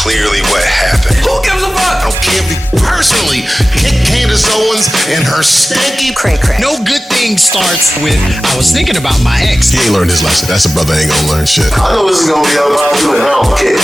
clearly what happened. Who gives a fuck? I can't be personally kick Candace Owens and her stanky cray cray. No good thing starts with I was thinking about my ex. He ain't learned his lesson. That's a brother ain't gonna learn shit. I know this is gonna be unpopular and I don't care.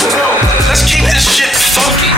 Let's keep this shit funky.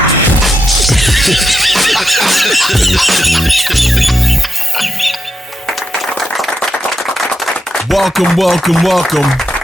Welcome, welcome, welcome.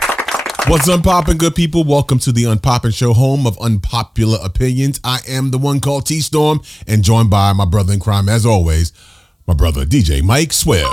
What's unpopping, good people? Welcome to the Unpopping Show, home of unpopular opinions. I am the one called T Storm, and joined by my brother in crime, as always, my brother DJ Mike Swift.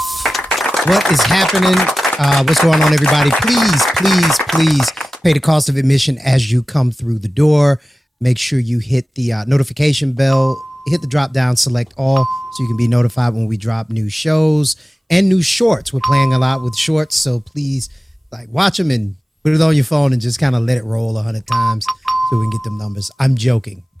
What is happening? Uh, what's going on, everybody? Please, please, please pay the cost of admission as you come through the door. Make sure you hit the uh, notification bell, hit the drop down, select all, so you can be notified when we drop new shows and new shorts. We're playing a lot with shorts, so please like watch them and put it on your phone and just kind of let it roll a hundred times so we can get them numbers. I'm joking.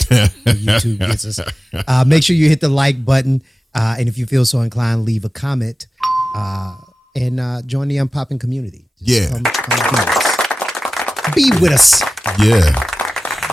YouTube gets us. Uh, make sure you hit the like button, uh, and if you feel so inclined, leave a comment uh, and uh, join the unpopping community. Just Yeah. come- come be with us. Be with us. Yeah.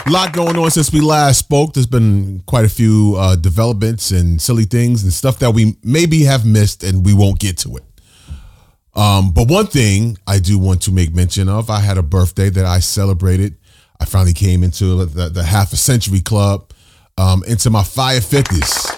A lot going on since we last spoke. There's been quite a few uh, developments and silly things and stuff that we maybe have missed and we won't get to it. Um, but one thing I do want to make mention of, I had a birthday that I celebrated. I finally came into the, the half a century club, um, into my fire 50s.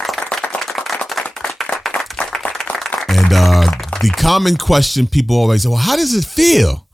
And uh, the common question people always say, well, how does it feel?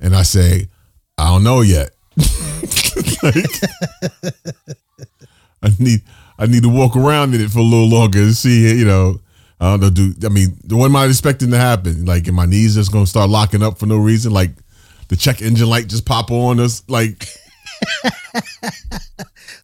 And I say, I don't know yet. Like, I need I need to walk around in it for a little longer and see, you know. I don't know, do I mean what am I expecting to happen? Like, are my knees just gonna start locking up for no reason? Like the check engine light just pop on us? Like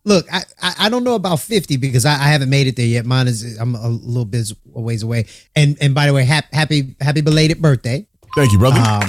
Look, I, I don't know about fifty because I, I haven't made it there yet. Mine is I'm a little bit a ways away. And and by the way, hap, happy happy belated birthday. thank you, brother. Um,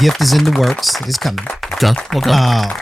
gift is in the works. It's coming. okay, okay. Uh,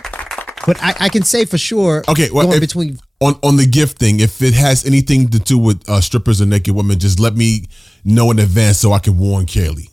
but I, I can say for sure. Okay, well, going if- between on on the gift thing, if it has anything to do with uh, strippers and naked women, just let me know in advance so I can warn Kaylee.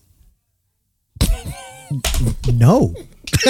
no.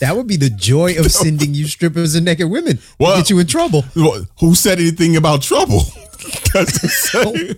that would be the joy of sending you strippers and naked women. Well- get you in trouble. Well, Who said anything about trouble? That's the same.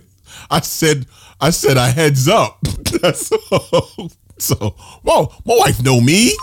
I said I said a heads up. That's all. So, well, my wife know me.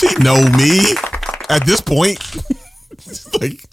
She know me at this point. like,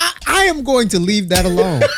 I, I am going to leave that alone.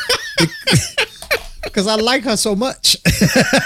Because I like her so much.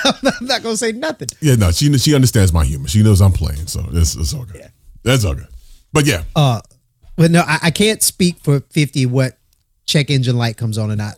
I'm not going to say nothing. yeah, no, she she understands my humor. She knows I'm playing, so it's, it's all good. Yeah. That's all good. But yeah, Uh, but no, I, I can't speak for 50 what check engine light comes on or not.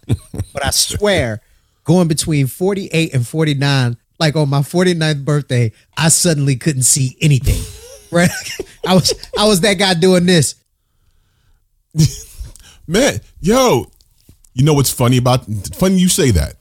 but I swear, going between 48 and 49, like on my 49th birthday, I suddenly couldn't see anything. Right? I was I was that guy doing this. man, yo, you know what's funny about funny you say that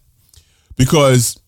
because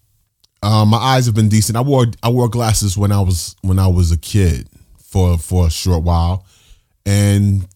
um, my eyes have been decent. I wore I wore glasses when I was when I was a kid for for a short while, and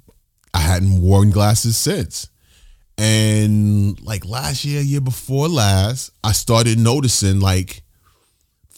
I hadn't worn glasses since. And like last year, year before last, I started noticing like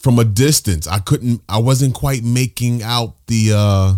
from a distance, I couldn't, I wasn't quite making out the uh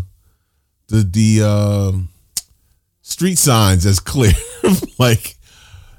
the the uh street signs as clear. like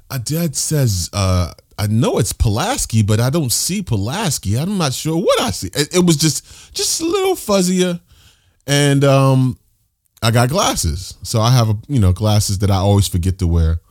a dad says, uh, I know it's Pulaski, but I don't see Pulaski. I'm not sure what I see. It, it was just just a little fuzzier. And um I got glasses. So I have a you know glasses that I always forget to wear.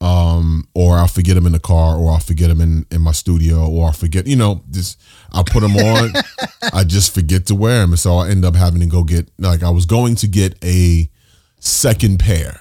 Um, or I'll forget them in the car, or I'll forget them in, in my studio, or I'll forget, you know, just I'll put them on. I just forget to wear them. And so I end up having to go get like I was going to get a second pair.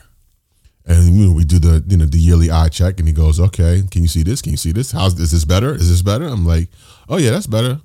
And you know, we do the you know the yearly eye check, and he goes, "Okay, can you see this? Can you see this? How's is this better? Is this better?" I'm like, "Oh yeah, that's better." And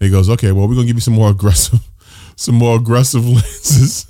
he goes, "Okay, well we're gonna give you some more aggressive, some more aggressive lenses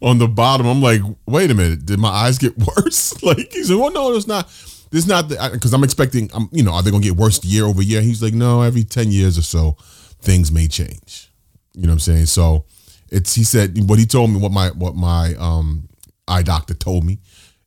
on the bottom." I'm like, "Wait a minute, did my eyes get worse?" like he said, "Well, no, it's not. It's not because I'm expecting. I'm you know, are they gonna get worse year over year?" He's like, "No, every ten years or so, things may change." You know what I'm saying? So it's he said what he told me what my what my um eye doctor told me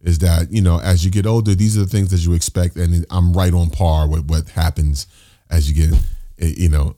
is that you know as you get older these are the things that you expect and I'm right on par with what happens as you get eh, you know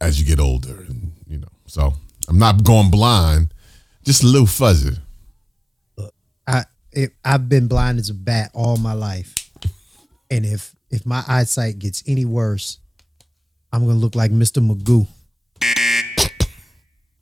as you get older and you know so I'm not going blind, just a little fuzzy. I it, I've been blind as a bat all my life, and if if my eyesight gets any worse, I'm gonna look like Mr. Magoo.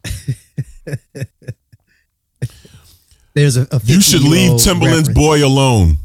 There's a, a You should leave Timbaland's reference. boy alone.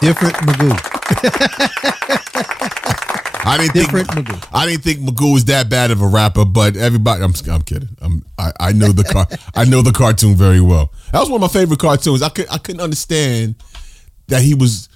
Different Magoo. I didn't Different think Magoo. I didn't think Magoo was that bad of a rapper, but everybody I'm I'm kidding. I'm I, I know the car I know the cartoon very well. That was one of my favorite cartoons. I could I couldn't understand that he was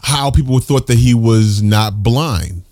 how people thought that he was not blind.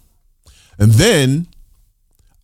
And then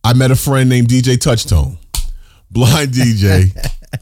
I met a friend named DJ Touchtone. Blind DJ.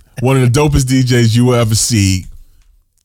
one of the dopest DJs you will ever see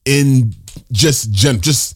in just gen, just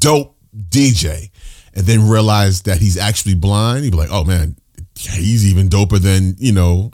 dope DJ, and then realize that he's actually blind, he'd be like, "Oh man, he's even doper than you know.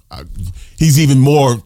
He's even more.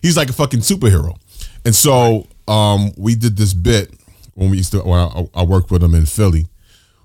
He's like a fucking superhero." And so um, we did this bit when we used to. When I, I worked with him in Philly.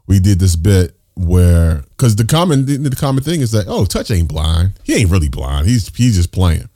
We did this bit where because the common the common thing is that oh, Touch ain't blind. He ain't really blind. He's he's just playing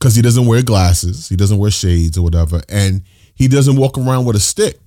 because he doesn't wear glasses, he doesn't wear shades or whatever, and he doesn't walk around with a stick.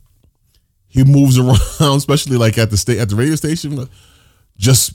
He moves around, especially like at the state at the radio station, just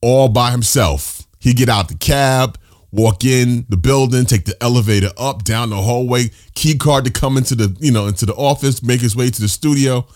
all by himself. He get out the cab, walk in the building, take the elevator up, down the hallway, key card to come into the you know into the office, make his way to the studio,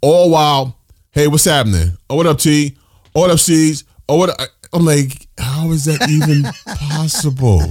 all while, hey, what's happening? Oh, what up, T? Oh, what up, C's? Oh, what? I'm like, how is that even possible?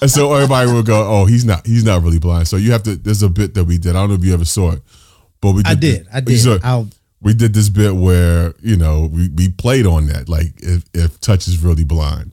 And so everybody will go, "Oh, he's not. He's not really blind." So you have to. There's a bit that we did. I don't know if you ever saw it, but we. Did I did. I did. saw it. I'll, we did this bit where you know we, we played on that like if if touch is really blind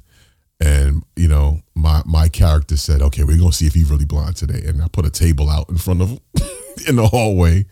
and you know my my character said okay we're gonna see if he's really blind today and i put a table out in front of him in the hallway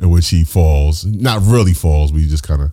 in which he falls not really falls we just kind of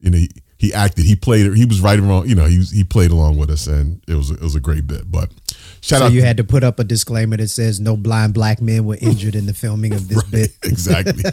you know he, he acted he played he was right and wrong you know he was, he played along with us and it was it was a great bit but shout so out you had to put up a disclaimer that says no blind black men were injured in the filming of this bit. exactly.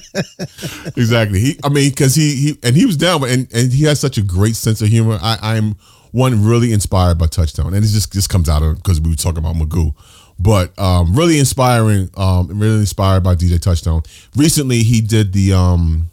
Exactly. He i mean because he he and he was down and and he has such a great sense of humor. I i'm one really inspired by Touchtone and it just just comes out of because we were talking about magoo. But um really inspiring um really inspired by dj Touchtone recently he did the um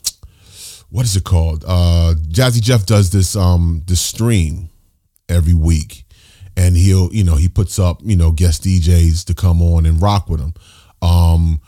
what is it called? Uh jazzy jeff does this um this stream every week and he'll you know he puts up you know guest djs to come on and rock with him um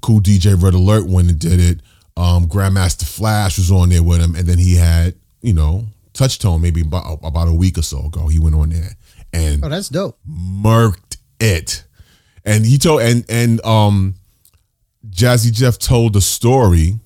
cool dj red alert went and did it um grandmaster flash was on there with him and then he had you know touchtone maybe about, about a week or so ago he went on there and Oh, that's dope. murked it. And he told and and um Jazzy Jeff told the story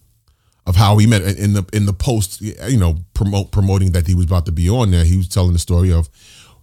of how he met in the in the post, you know, promote promoting that he was about to be on there. He was telling the story of,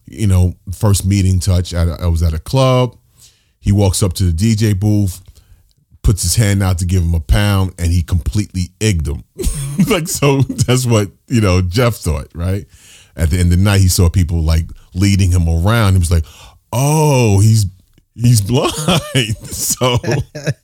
you know, first meeting touch at a, I was at a club. He walks up to the DJ booth, puts his hand out to give him a pound, and he completely egged him. like so, that's what you know Jeff thought, right? At the end of the night, he saw people like leading him around. He was like, "Oh, he's he's blind." so,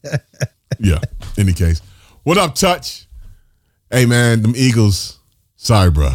yeah. Any case, what up, Touch? Hey, man, them Eagles. Sorry, bro.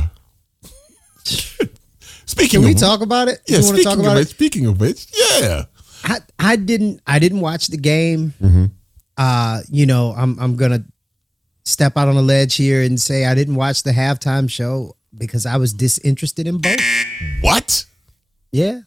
Speaking Can we of talk about it? yeah, speaking talk of about which, it? speaking of which, yeah. I, I didn't I didn't watch the game. Mm-hmm. Uh, you know, I'm I'm gonna step out on a ledge here and say I didn't watch the halftime show because I was disinterested in both. What? Yeah.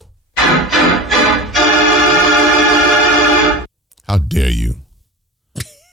How dare you?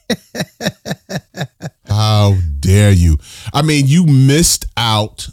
How dare you? I mean, you missed out.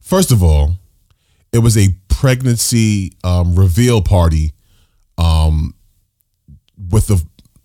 First of all, it was a pregnancy um, reveal party um, with a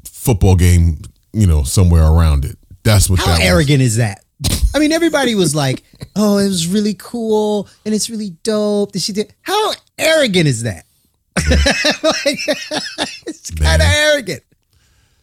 football game, you know, somewhere around it. That's what How that was. arrogant is that? I mean, everybody was like, "Oh, it was really cool and it's really dope that she did." How arrogant is that? like, it's kind of arrogant.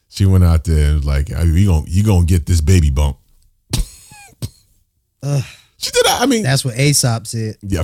She went out there and was like, "You gonna you gonna get this baby bump." she did. I mean, That's what ASAP said. Yeah.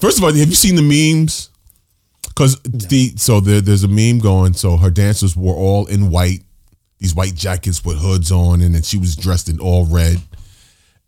First of all, have you seen the memes? Because the so there, there's a meme going. So her dancers were all in white, these white jackets with hoods on, and then she was dressed in all red.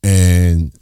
And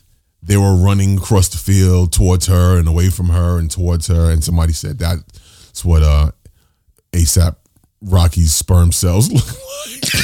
they were running across the field towards her and away from her and towards her, and somebody said that's what uh ASAP Rocky's sperm cells look like.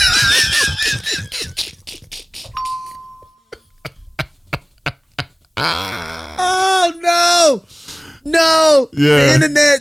Oh no, no! Yeah. The internet,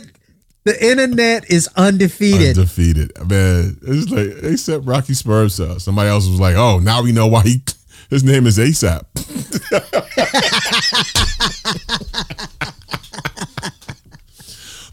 the internet is undefeated. Undefeated, man. It's like ASAP Rocky sperm cells. Somebody else was like, "Oh, now we know why he his name is ASAP."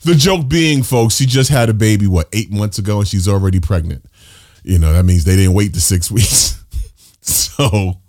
the joke being, folks, she just had a baby what eight months ago, and she's already pregnant. You know that means they didn't wait the six weeks. so,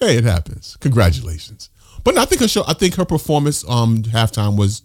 hey, it happens. Congratulations. But I think her show, I think her performance um halftime was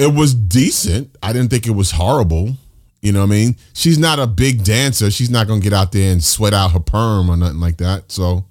it was decent. I didn't think it was horrible. You know what I mean? She's not a big dancer. She's not gonna get out there and sweat out her perm or nothing like that. So,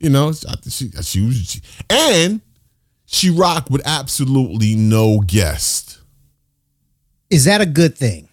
you know, she she, was- she and she rocked with absolutely no guest. Is that a good thing?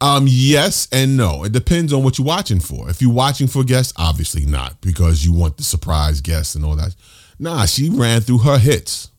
Um, yes and no. It depends on what you're watching for. If you're watching for guests, obviously not, because you want the surprise guests and all that. Nah, she ran through her hits.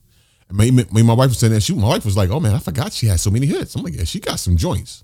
Me, me, my wife was saying that. She, my wife was like, "Oh man, I forgot she had so many hits." I'm like, "Yeah, she got some joints.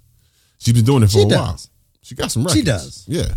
She's been doing it for She a while. She got some records. She does. Yeah.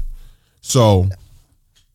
So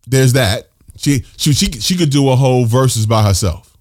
there's that. She she she she could do a whole verses by herself.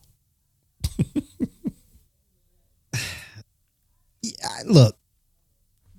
I- look,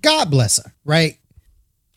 God bless her, right?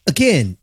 Again,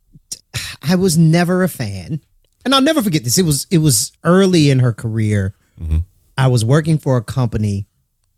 I was never a fan, and I'll never forget this. It was it was early in her career. Mm-hmm. I was working for a company,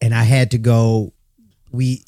and I had to go. We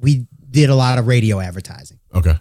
we did a lot of radio advertising, Okay.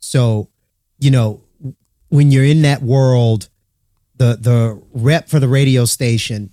so you know when you're in that world, the the rep for the radio station,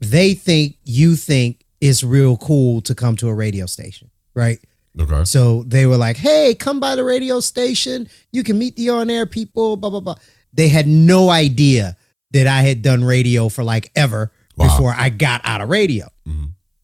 they think you think it's real cool to come to a radio station, right? Okay. So they were like, "Hey, come by the radio station. You can meet the on-air people." Blah blah blah. They had no idea that I had done radio for like ever Wow. before I got out of radio.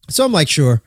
So I'm like, "Sure."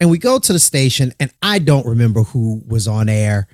And we go to the station, and I don't remember who was on air.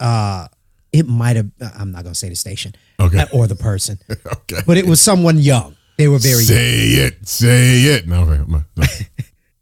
Uh, it might have. I'm not gonna say the station Okay. uh, or the person, Okay. but it was someone young. They were very young. say it. Say it. No, no.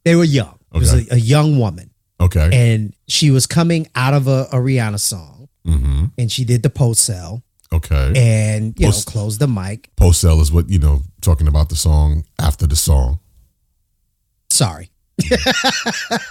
They were young. It was a, a young woman. Okay. and she was coming out of a, a Rihanna song, mm-hmm. and she did the post cell Okay. and you Post- know closed the mic. Post sell is what you know, talking about the song after the song Sorry.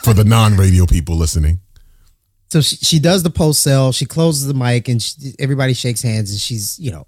for the non-radio people listening. So she, she does the post cell. She closes the mic, and she, everybody shakes hands, and she's you know,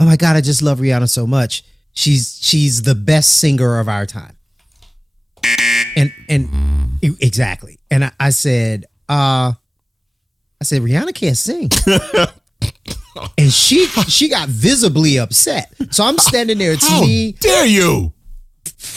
oh my god, I just love Rihanna so much. She's she's the best singer of our time. And and e- exactly. And I, I said, uh, I said Rihanna can't sing. and she she got visibly upset. So I'm standing there. It's How me. dare you?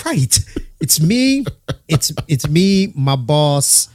right it's me it's it's me my boss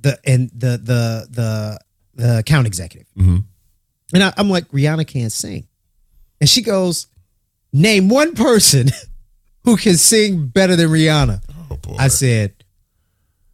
the and the the the the account executive Mhm. and I, i'm like rihanna can't sing and she goes name one person who can sing better than rihanna Oh boy. i said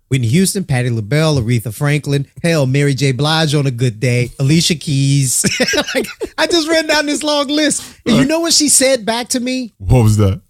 Whitney Houston, Patti LaBelle, Aretha Franklin, hell, Mary J. Blige on a good day, Alicia Keys. like, I just ran down this long list. And you know what she said back to me? what was that?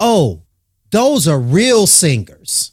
oh, those are real singers.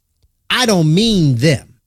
I don't mean them.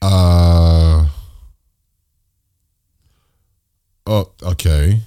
Uh. Oh, okay.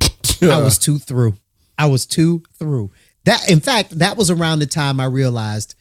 I was too through. I was too through. That, in fact, that was around the time I realized,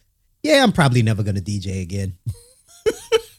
yeah, I'm probably never going to DJ again.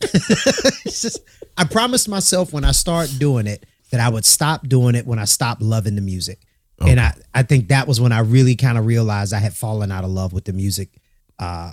it's just, I promised myself when I start doing it that I would stop doing it when I stopped loving the music. And I, I think that was when I really kind of realized I had fallen out of love with the music. Uh,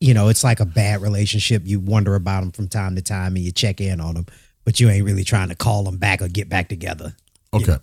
you know, it's like a bad relationship. You wonder about them from time to time and you check in on them, but you ain't really trying to call them back or get back together. Okay.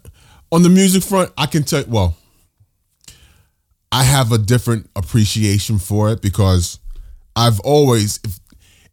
On the music front, I can tell. Well, I have a different appreciation for it because I've always,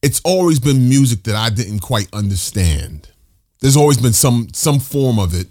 it's always been music that I didn't quite understand. There's always been some some form of it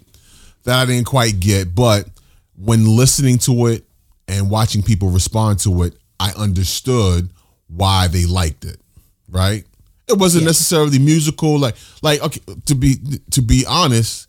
that I didn't quite get, but when listening to it and watching people respond to it, I understood why they liked it. Right? It wasn't necessarily musical, like like okay. To be to be honest,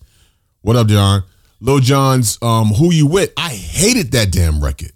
what up, Jon? Lil Jon's um, "Who You With." I hated that damn record,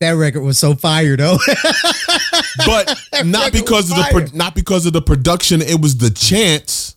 That record was so fire though. but not because of the pro- not because of the production. It was the chance.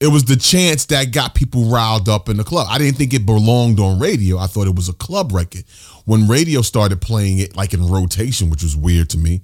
It was the chance that got people riled up in the club. I didn't think it belonged on radio. I thought it was a club record. When radio started playing it like in rotation, which was weird to me,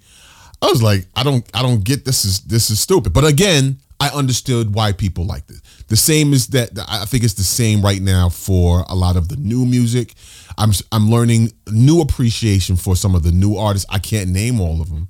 I was like, I don't, I don't get this is this is stupid. But again, I understood why people liked it. The same is that I think it's the same right now for a lot of the new music. I'm I'm learning new appreciation for some of the new artists. I can't name all of them,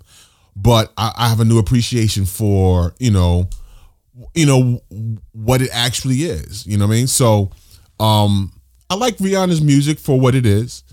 but I, I have a new appreciation for you know, you know what it actually is. You know what I mean? So, um, I like Rihanna's music for what it is.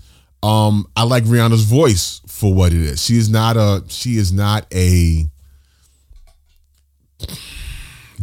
Um, I like Rihanna's voice for what it is. She is not a she is not a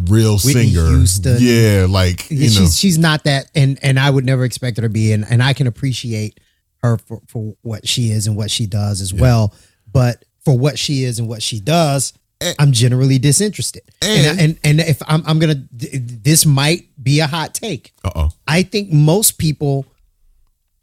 real Whitney singer. Houston. Yeah, like you know. she's she's not that, and and I would never expect her to be, and and I can appreciate her for for what she is and what she does as well. But for what she is and what she does, And- I'm generally disinterested. And And- and, and if I'm I'm gonna, this might be a hot take. Uh oh. I think most people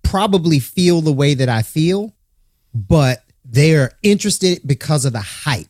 probably feel the way that I feel, but they're interested because of the hype.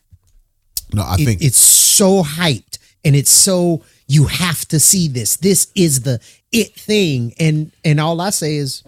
No, I It- think it's so hyped and it's so you have to see this. This is the it thing, and and all I say is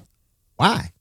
why?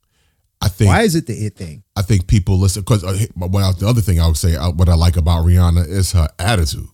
I think Why is it the it thing? I think people listen because uh, what the other thing I would say uh, what I like about Rihanna is her attitude.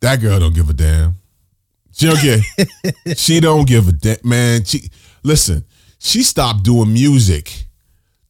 That girl don't give a damn. She don't get. she don't give a damn, man. She listen. She stopped doing music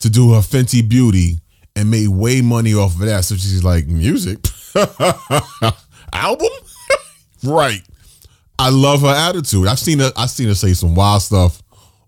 to do her Fenty Beauty and made way money off of that. So she's like, music album, right? I love her attitude. I've seen her. I've seen her say some wild stuff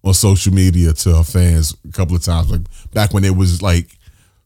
on social media to her fans a couple of times. Like back when it was like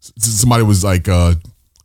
somebody was like uh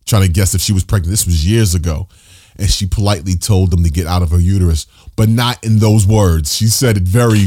trying to guess if she was pregnant. This was years ago, and she politely told them to get out of her uterus, but not in those words. She said it very,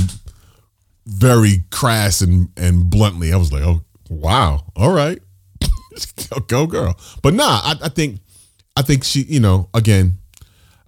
very crass and and bluntly. I was like, oh wow, all right, go girl. But nah, I, I think I think she, you know, again,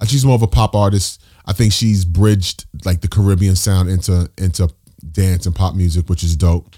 she's more of a pop artist. I think she's bridged like the Caribbean sound into into dance and pop music, which is dope.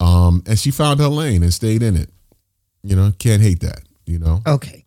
Um, and she found her lane and stayed in it. You know, can't hate that. You know. Okay.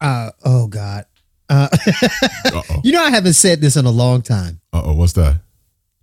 Uh oh God. Uh, Uh you know I haven't said this in a long time. Uh oh. What's that?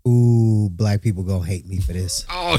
Ooh, black people gonna hate me for this. Oh,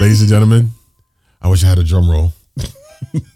ladies and gentlemen, I wish I had a drum roll.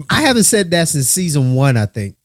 I haven't said that since season one, I think,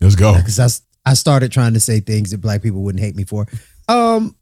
Let's go. because I I started trying to say things that black people wouldn't hate me for. Um,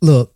look,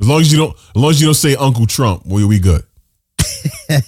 As long as you don't, as long as you don't say Uncle Trump, we we good.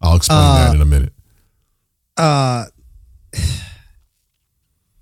I'll explain that in a minute. uh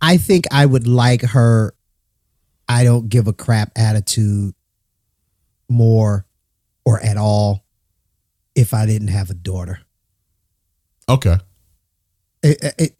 I think I would like her I don't give a crap attitude more or at all if I didn't have a daughter. Okay. It, it, it-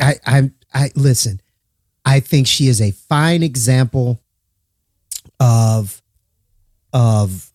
I, I I listen. I think she is a fine example of of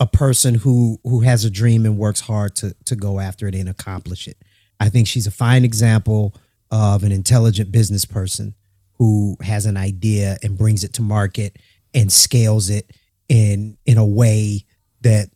a person who who has a dream and works hard to to go after it and accomplish it. I think she's a fine example of an intelligent business person who has an idea and brings it to market and scales it in in a way that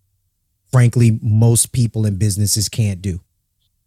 frankly most people in businesses can't do.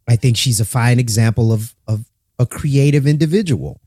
I think she's a fine example of of a creative individual.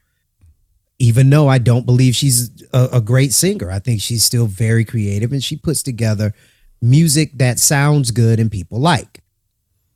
Even though I don't believe she's a, a great singer, I think she's still very creative and she puts together music that sounds good and people like.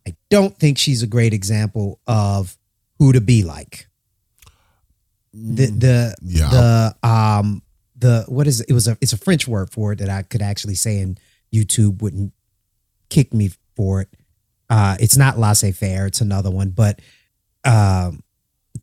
I don't think she's a great example of who to be like. The the Yeah, the um the what is it? it was a it's a French word for it that I could actually say and YouTube wouldn't kick me for it. Uh it's not laissez faire, it's another one, but um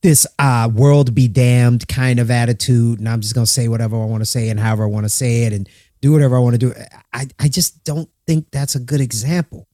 this uh world be damned kind of attitude and I'm just gonna say whatever I want to say and however I want to say it and do whatever I want to do. I I just don't think that's a good example.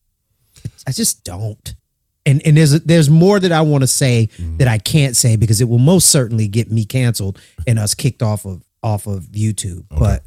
I just don't. And and there's there's more that I want to say that I can't say because it will most certainly get me canceled and us kicked off of off of YouTube. But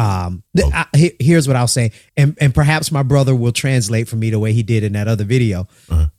um, th- I, he- here's what I'll say, and and perhaps my brother will translate for me the way he did in that other video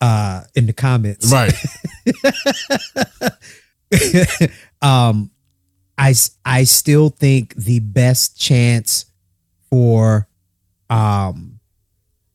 uh, in the comments. right. um I I still think the best chance for um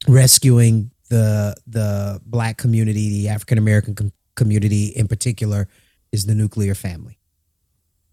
rescuing the the black community, the African American com- community in particular, is the nuclear family.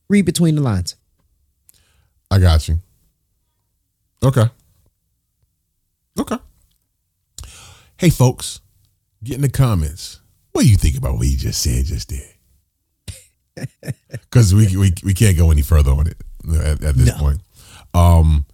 Read between the lines. I got you. Okay. Okay. Hey, folks, get in the comments. What do you think about what he just said just there? Because we, we we can't go any further on it at, at this No. point. Um,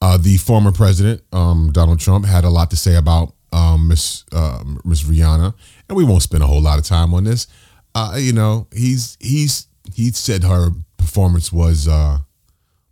uh, the former president, um, Donald Trump, had a lot to say about um, Miss uh, Miss Rihanna, and we won't spend a whole lot of time on this. Uh, you know, he's he's he said her performance was uh,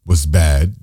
was bad,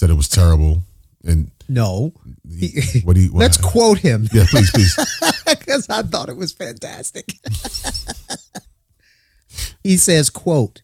said it was terrible, and No, what do you? What, let's quote him Yeah, please, please. because I thought it was fantastic. he says, "quote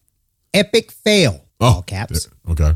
Epic fail." all caps. Okay,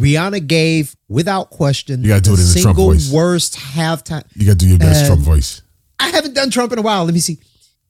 Rihanna gave, without question, You gotta do it in the Trump voice. worst halftime. you got to do your best Uh, Trump voice I haven't done Trump in a while. Let me see.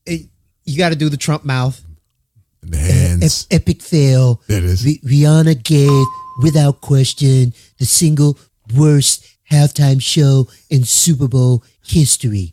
You got to do the Trump mouth. in the hands. Ep- epic fail. There it is. Ri- Rihanna gave, without question, the single worst halftime show in Super Bowl history.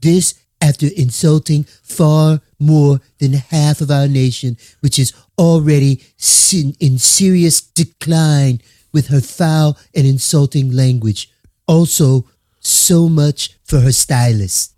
This after insulting far more than half of our nation, which is already sin- in serious decline with her foul and insulting language. Also, so much for her stylist.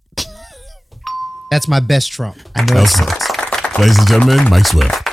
That's my best Trump. I know it Okay. Ladies and gentlemen, Mike Swift.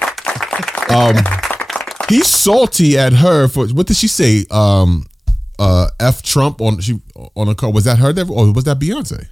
Um, he's salty at her for what did she say? Um, uh, F Trump on she on a call. Was that her? That, or was that Beyonce?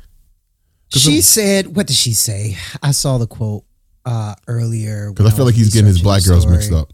She said, "What did she say?" I saw the quote uh, earlier. Because I feel like he's getting his black girls mixed up.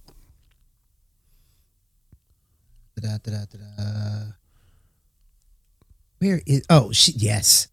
Where is? Oh, she yes.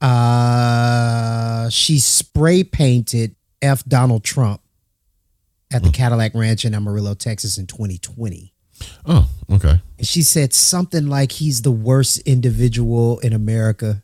Uh, she spray painted F Donald Trump at the Hmm. Cadillac Ranch in Amarillo, Texas, in 2020. Oh, okay. And she said something like he's the worst individual in America,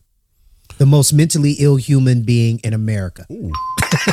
the most mentally ill human being in America.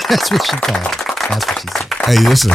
That's what she called it. That's what she said. Hey, listen.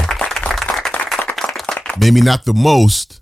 Maybe not the most,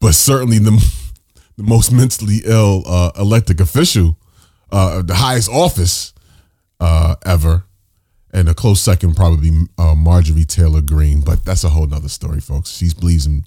but certainly the, the most mentally ill uh, elected official, uh, the highest office uh, ever. And a close second, probably uh, Marjorie Taylor Greene. But that's a whole nother story, folks. She believes in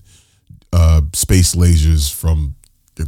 uh, space lasers from, I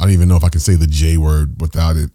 don't even know if I can say the J word without it.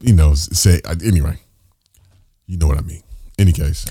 You know, say, anyway, you know what I mean. Any case.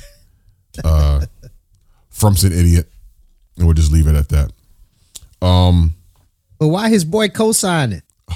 Uh, Trump's an idiot, and we'll just leave it at that. Um, But why his boy co-signing?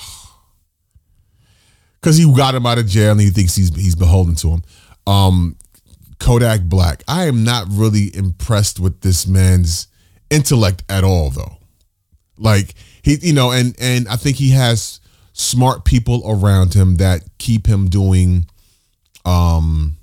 because he got him out of jail, and he thinks he's he's beholden to him. Um, Kodak Black. I am not really impressed with this man's intellect at all, though. Like he, you know, and and I think he has smart people around him that keep him doing, um,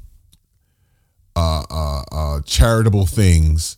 uh, uh, uh charitable things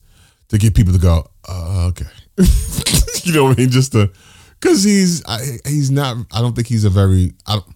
to get people to go, uh, okay, you know what I mean? Just to, because he's I, he's not. I don't think he's a very. I don't,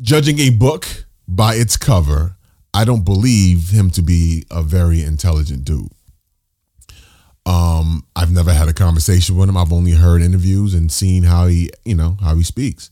judging a book by its cover, I don't believe him to be a very intelligent dude. Um, I've never had a conversation with him. I've only heard interviews and seen how he, you know, how he speaks,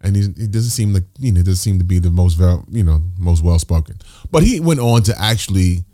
and he, he doesn't seem like you know, doesn't seem to be the most, vel- you know, most well spoken. But he went on to actually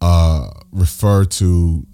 uh, refer to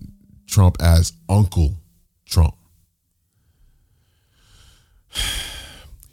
Trump as Uncle Trump.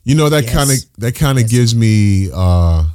You know that Yes. kind of that kind of gives me uh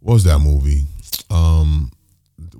what was that movie? Um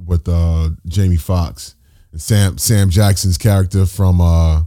with uh Jamie Foxx and Sam Sam Jackson's character from uh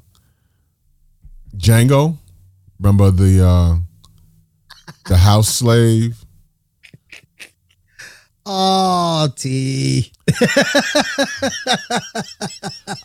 Django. Remember the uh the house slave? Oh, T.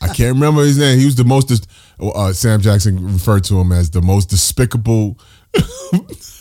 I can't remember his name. He was the most. Uh, Sam Jackson referred to him as the most despicable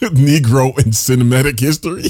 Negro in cinematic history.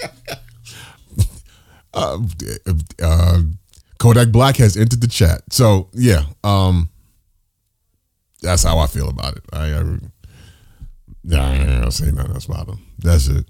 uh, uh, Kodak Black has entered the chat. So yeah, um, that's how I feel about it. I, I I ain't gonna say nothing else about him. That's it.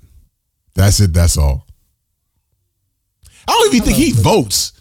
That's it. That's all. I don't even think he votes.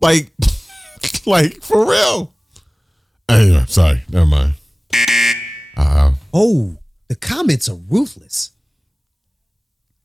Like, like for real. Anyway, sorry, never mind. Oh, the comments are ruthless.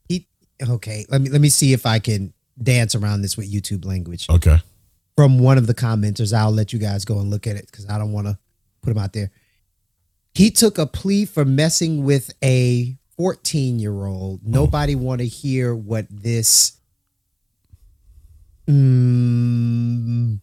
He okay. Let me let me see if I can dance around this with YouTube language. Okay. From one of the commenters, I'll let you guys go and look at it because I don't want to put him out there. He took a plea for messing with a 14 year old. Nobody want to hear what this. Mm,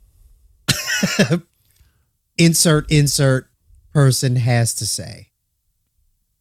insert insert person has to say.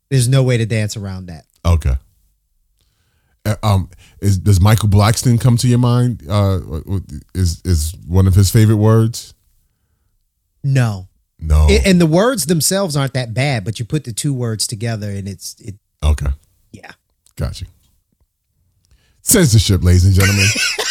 There's no way to dance around that. Okay. Uh, um, is does Michael Blackson come to your mind? Uh, is is one of his favorite words? No. No. A- and the words themselves aren't that bad, but you put the two words together and it's it okay. yeah. Gotcha. Censorship, ladies and gentlemen.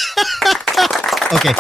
Okay.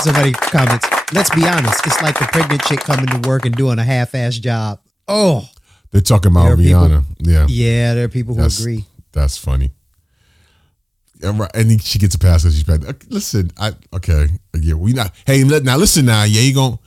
Somebody comments. Let's be honest. It's like the pregnant chick coming to work and doing a half-ass job. Oh, They're talking about are people- Rihanna. yeah. yeah. There are people who That's, agree. That's funny. And, right, and she gets a pass because she's pregnant. Listen, I okay. Yeah, we not. Hey, now listen. Now, yeah, you gon'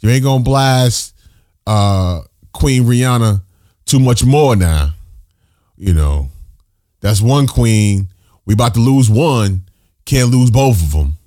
you ain't gonna blast uh Queen Rihanna too much more now. You know, that's one queen. We about to lose one. Can't lose both of them.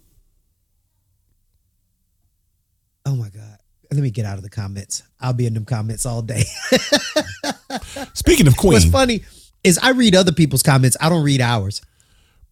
Oh my god. Let me get out of the comments. I'll be in them comments all day. Speaking of Queen, What's funny is I read other people's comments. I don't read ours.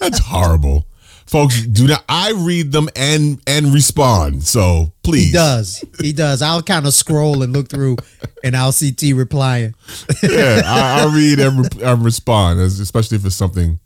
that's horrible. Folks, do not. I read them and and respond. So please, He does. He does. I'll kind of scroll and look through and I'll see T replying. yeah, I, I read and, re- and respond, especially if it's something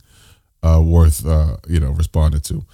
uh, worth uh, you know responding to.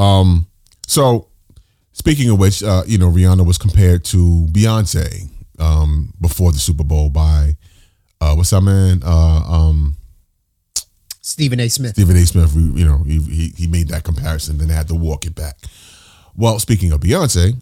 Um, so, speaking of which, uh, you know, Rihanna was compared to Beyonce um, before the Super Bowl by uh, what's that man? Uh, um, Stephen A. Smith. Stephen A. Smith. You know, he, he he made that comparison, then had to walk it back. Well, speaking of Beyonce,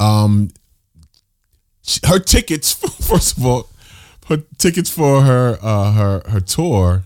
um, her tickets. First of all, her tickets for her uh her her tour.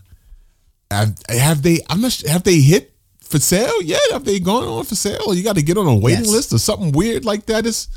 Have, have they? I'm not. Have they hit for sale yet? Have they gone on for sale? You got to get on a waiting Yes. list or something weird like that. Is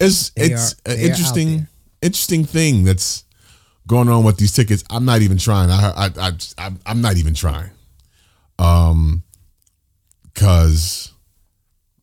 it's They it's are- an they are out interesting interesting thing that's going on with these tickets. I'm not even trying. I I I I'm, I'm not even trying. Um, cause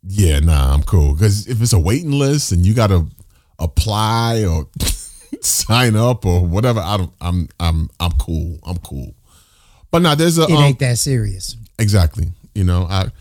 yeah, nah, I'm cool. Cause if it's a waiting list and you got to apply or sign up or whatever, I don't. I'm I'm I'm cool. I'm cool. But now there's a It um, ain't that serious. exactly. You know, I,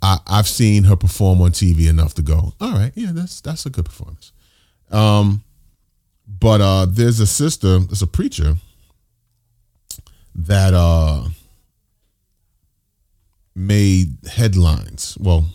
I I've seen her perform on TV enough to go. All right, yeah, that's that's a good performance. Um, but uh, there's a sister, there's a preacher that uh made headlines. Well,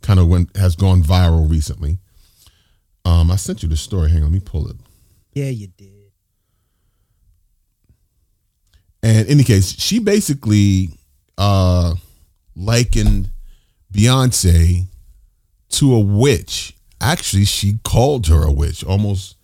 kind of went has gone viral recently. Um, I sent you the story. Hang on, let me pull it. Yeah, you did. And in any case, she basically uh likened Beyonce to a witch. Actually, she called her a witch almost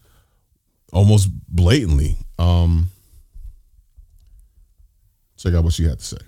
almost blatantly. Um check out what she had to say.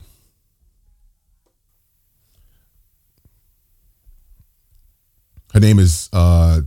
Her name is uh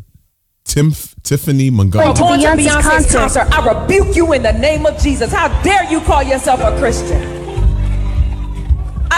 Tim Tiffany Montgomery. Go on to Beyonce's Beyonce's concert. concert. I rebuke you in the name of Jesus. How dare you call yourself a Christian?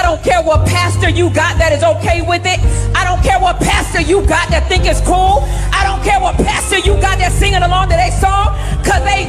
I don't care what pastor you got that is okay with it. I don't care what pastor you got that think it's cool. I don't care what pastor you got that's singing along to their song because they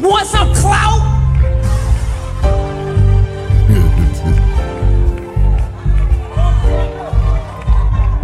want some clout.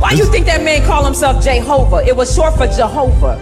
Why you think that man called himself Jehovah? It was short for Jehovah.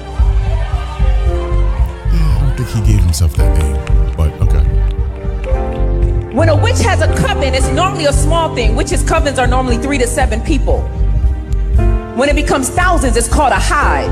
I don't think he gave himself that name. When a witch has a coven, it's normally a small thing. Witches' covens are normally three to seven people. When it becomes thousands, it's called a hive.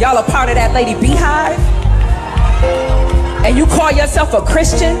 Y'all are part of that lady beehive? And you call yourself a Christian?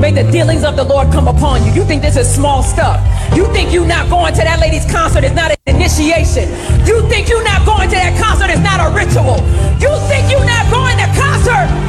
May the dealings of the Lord come upon you. You think this is small stuff. You think you not going to that lady's concert is not an initiation. You think you not going to that concert is not a ritual. You think you not going to concert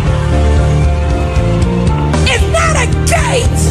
is not a gate.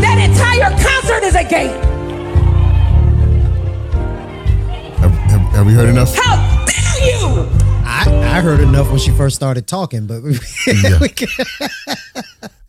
That entire concert is a gate. Have, have, have we heard enough? How dare you? I, I heard enough when she first started talking, but we, we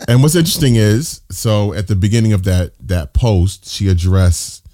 And what's interesting is, so at the beginning of that that post, she addressed,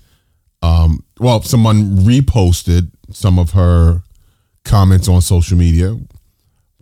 um, well, someone reposted some of her comments on social media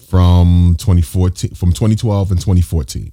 from 2014, from 2012 and 2014.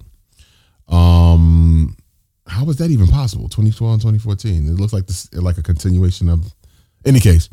Um, how was that even possible? 2012 and 2014. It looks like this, like a continuation of. Any case,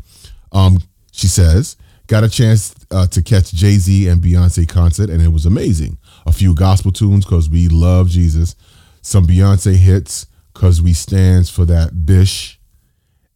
um, she says, got a chance uh, to catch Jay Z and Beyonce concert, and it was amazing. A few gospel tunes because we love Jesus, some Beyonce hits because we stands for that bish,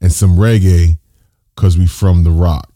and some reggae because we from the rock.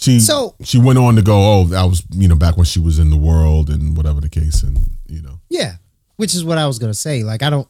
She So- she went on to go, oh, that was you know back when she was in the world and whatever the case, and you know yeah, which is what I was gonna say. Like, I don't,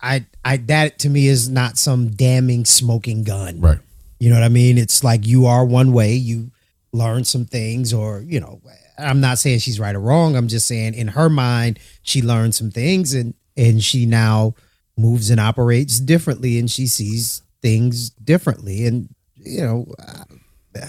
I, I, that to me is not some damning smoking gun. right. You know what I mean? It's like you are one way, you learn some things, or, you know, I'm not saying she's right or wrong. I'm just saying in her mind, she learned some things and and she now moves and operates differently and she sees things differently. And, you know, uh,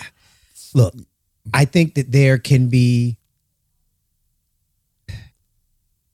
look, I think that there can be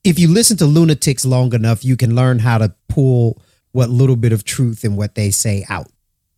if you listen to lunatics long enough, you can learn how to pull what little bit of truth in what they say out,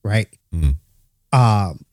right? Mhm. Um,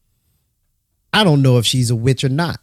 I don't know if she's a witch or not.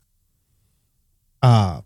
Um,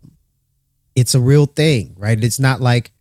it's a real thing, right? It's not like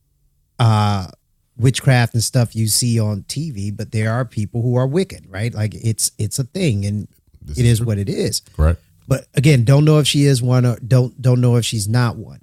uh witchcraft and stuff you see on TV, but there are people who are wicked, right? Like it's it's a thing, and This it is what it is. Correct. but again don't know if she is one or don't don't know if she's not one.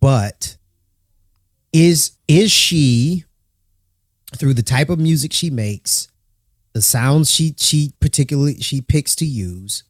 But is is she through the type of music she makes the sounds she she particularly she picks to use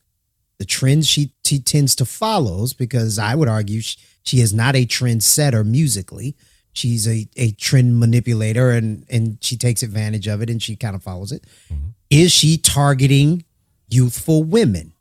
the trends she she tends to follows because i would argue she, she is not a trendsetter musically. She's a a trend manipulator and and she takes advantage of it and she kind of follows it. Mm-hmm. Is she targeting youthful women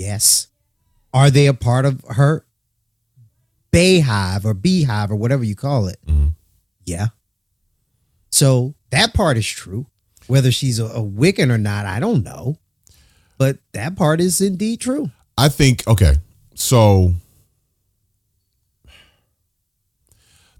Yes. Are they a part of her BeyHive or Beehive or whatever you call it? Mm-hmm. Yeah. So that part is true. Whether she's a, a Wiccan or not, I don't know. But that part is indeed true. I think okay. So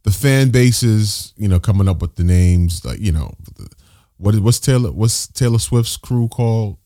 the fan bases, you know, coming up with the names, like you know, what what's Taylor what's Taylor Swift's crew called?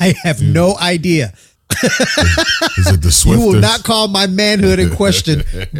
I have no idea. Is it the Swifters? You will not call my manhood in question. Ladies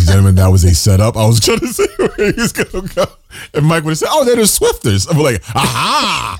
and gentlemen, that was a setup. I was trying to say where he was gonna go, and Mike would have said, "Oh, they're the Swifters." I'm like, "Aha!"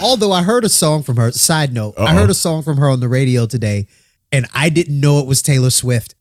although I heard a song from her, side note, I heard a song from her on the radio today, and I didn't know it was Taylor Swift.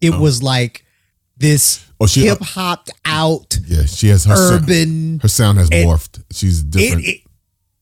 It oh. was like this Oh, she- hip hopped out Yeah, she has her sound- urban. her sound has morphed. She's different. it-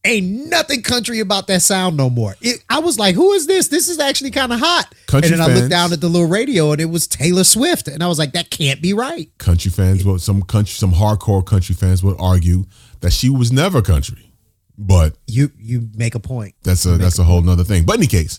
ain't nothing country about that sound no more. It, I was like, who is this? This is actually kind of hot. Country and then I fans- looked down at the little radio and it was Taylor Swift. And I was like, that can't be right. country fans, well, some country, some hardcore country fans would argue that she was never country, but You you make a point. that's a that's a whole nother thing. But in any case,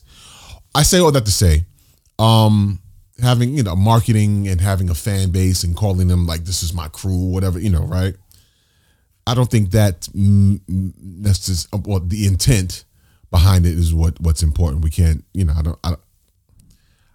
I say all that to say, um, having you know marketing and having a fan base and calling them like this is my crew, whatever you know, right? I don't think that that's just well, the intent behind it is what what's important. We can't, you know, I don't, I,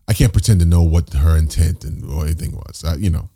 I can't pretend to know what her intent and or anything was, I, you know.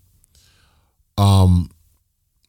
Um,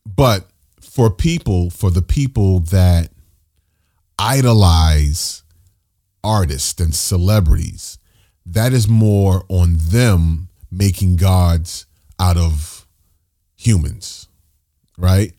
but for people, for the people that idolize artists and celebrities, that is more on them making gods out of humans, right?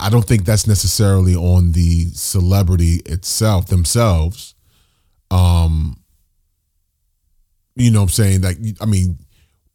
I don't think that's necessarily on the celebrity itself themselves. Um, you know what I'm saying? Like, I mean,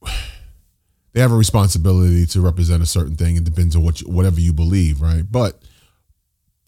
they have a responsibility to represent a certain thing. It depends on what you, whatever you believe, right? But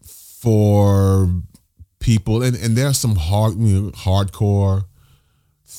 for people, and, and there are some hard, you know, hardcore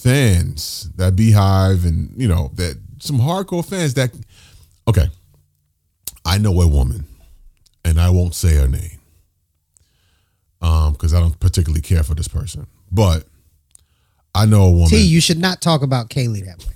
fans that Beehive, and you know that some hardcore fans that. Okay, I know a woman, and I won't say her name, um, because I don't particularly care for this person. But I know a woman. T, you should not talk about Kaylee that way.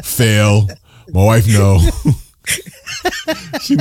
fail. My wife know. she,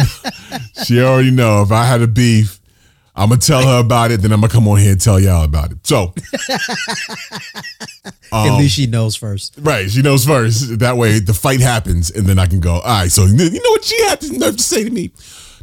she already know if I had a beef, I'm gonna tell her about it. Then I'm gonna come on here and tell y'all about it. So, At least she knows first. right, she knows first. That way, the fight happens, and then I can go. All right. So you know what she had nerve to say to me?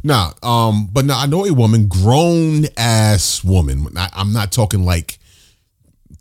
Nah. Um. But now I know a woman, grown ass woman. I, I'm not talking like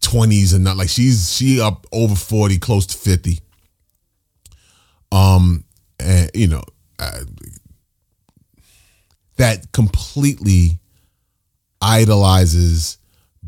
20s and not like she's she up over 40, close to 50. Um. And you know. Uh, that completely idolizes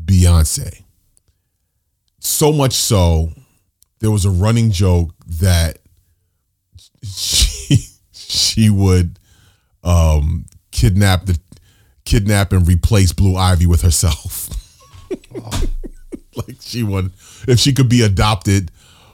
Beyonce. So much so, there was a running joke that she she would um, kidnap the kidnap and replace Blue Ivy with herself. like she would, if she could be adopted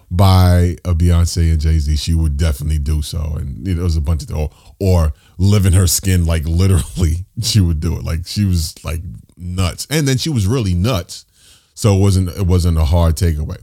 by a Beyonce and Jay Z, she would definitely do so. And there was a bunch of or or live in her skin, like literally, she would do it. Like she was like nuts, and then she was really nuts. So it wasn't it wasn't a hard takeaway.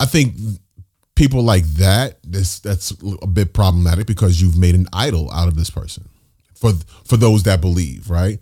I think people like that this that's a bit problematic because you've made an idol out of this person for for those that believe right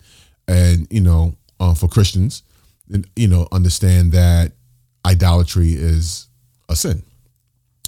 and you know uh, for christians and, you know understand that idolatry is a sin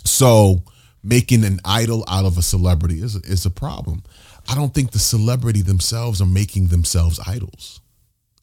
so making an idol out of a celebrity is is a problem i don't think the celebrity themselves are making themselves idols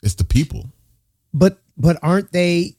it's the people But but aren't they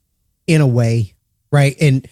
in a way, right? And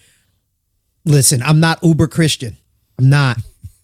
listen, I'm not uber Christian. I'm not.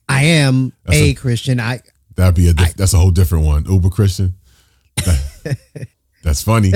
I am That's a, a- Christian. I That'd be a diff- that's a whole different one. Uber Christian. that's funny.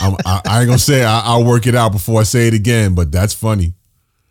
I'm, I, I ain't gonna say I, I'll work it out before I say it again, but that's funny.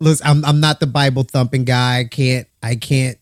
listen, I'm I'm not the Bible thumping guy. I can't I can't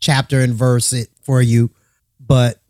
chapter and verse it for you. But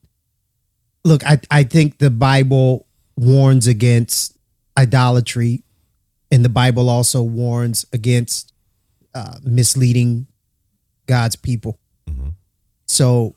look, I, I think the Bible warns against idolatry, and the Bible also warns against uh, misleading God's people. So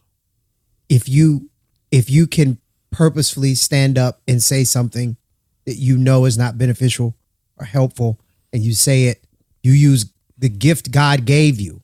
if you if you can purposefully stand up and say something that you know is not beneficial or helpful, and you say it, you use the gift God gave you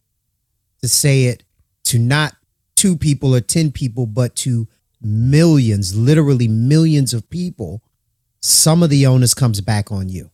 to say it to not two people or 10 people, but to millions, literally millions of people, some of the onus comes back on you.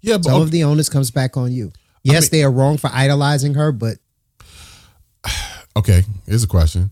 Yeah, but Some of the onus comes back on you. Yes, mean- they are wrong for idolizing her, but okay. Here's a question: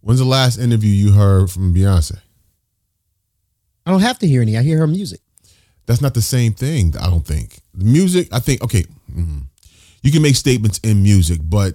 When's the last interview you heard from Beyonce? I don't have to hear any. I hear her music. That's not the same thing. I don't think music. I think okay. mhm. You can make statements in music, but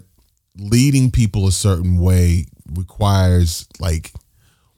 leading people a certain way requires like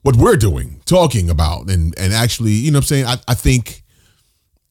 what we're doing, talking about, and and actually, you know, what I'm saying. I I think,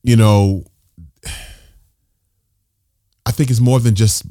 you know, I think it's more than just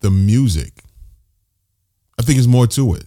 the music. I think it's more to it.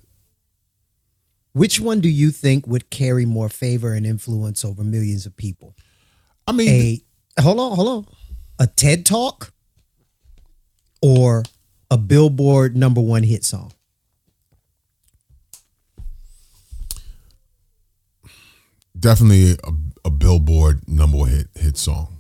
Which one do you think would carry more favor and influence over millions of people? I mean, A hold on, hold on. A TED talk or a Billboard number one hit song? definitely a, a billboard number one hit hit song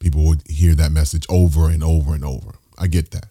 people would hear that message over and over and over i get that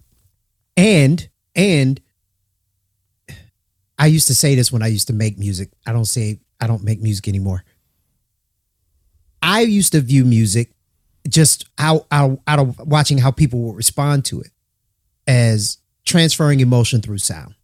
And and I used to say this when I used to make music. I don't say I don't make music anymore. I used to view music just out out, out of watching how people will respond to it as transferring emotion through sound.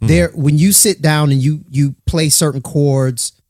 Hmm. There when you sit down and you you play certain chords,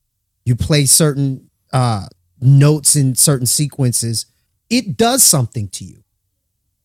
you play certain uh notes in certain sequences, it does something to you.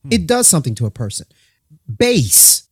Hmm. It does something to a person bass.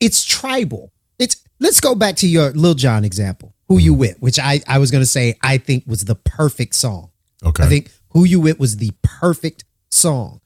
It's tribal. It's let's go back to your Lil Jon example. Who you hmm. with, which I I was gonna say I think was the perfect song. okay I think Who You With was the perfect song.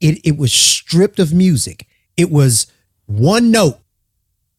It it was stripped of music. It was one note.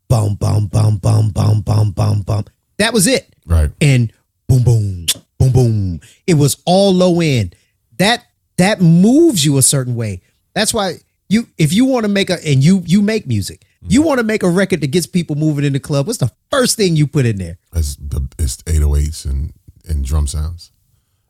Bum bum bum bum bum bum bum bum. That was it. right And boom boom boom boom. It was all low end. That that moves you a certain way. That's why You if you want to make a and you you make music, mm-hmm. you want to make a record that gets people moving in the club. What's the first thing you put in there? It's the it's 808s and and drum sounds.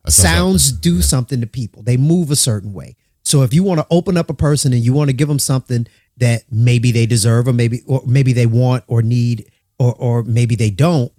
Sounds do something to people. They move a certain way. So if you want to open up a person and you want to give them something that maybe they deserve or maybe or maybe they want or need or or maybe they don't,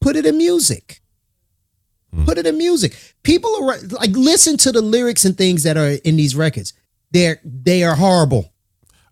put it in music. Put it in music. People are like listen to the lyrics and things that are in these records. They're they are horrible.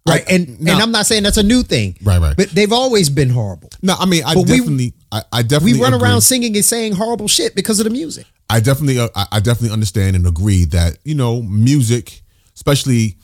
Right. I- and no. and I'm not saying that's a new thing. Right, right. But they've always been horrible. No, I mean, I But we- definitely, I, I definitely We run agree. around singing and saying horrible shit because of the music. I definitely, uh, I definitely understand and agree that you know, music, especially,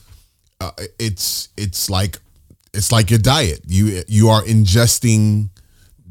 uh, it's it's like it's like your diet. You you are ingesting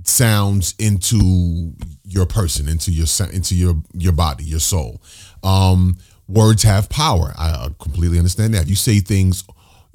sounds into your person, into your into your your body, your soul. Um, words have power. I completely understand that. If you say things,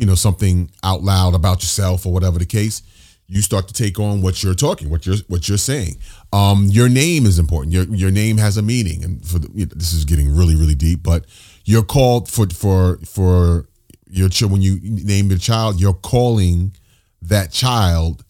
you know, something out loud about yourself or whatever the case, you start to take on what you're talking, what you're what you're saying. Um, your name is important. Your your name has a meaning, and for the, you know, this is getting really really deep, but you're called for for for your child when you name your child, you're calling that child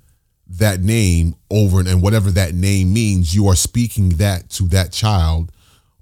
that name over and, and whatever that name means, you are speaking that to that child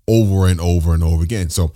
over and over and over again. So,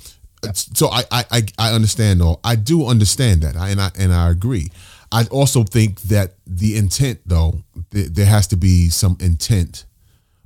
so I I I- understand all. I do understand that, I, and I and I agree. I also think that the intent, though, th- there has to be some intent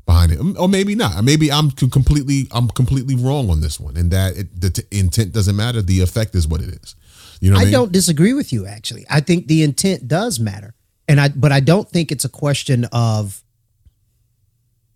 behind it, or maybe not. Maybe I'm completely I'm completely wrong on this one, and that it, the t- intent doesn't matter. The effect is what it is. You know, what I, I mean? don't disagree with you actually. I think the intent does matter. And I but I don't think it's a question of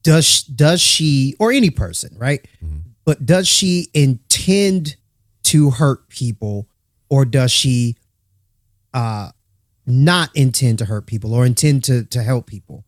does does she or any person, right? Mm-hmm. But does she intend to hurt people or does she uh not intend to hurt people or intend to to help people?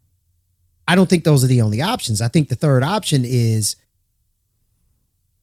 I don't think those are the only options. I think the third option is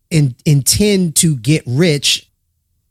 in, intend to get rich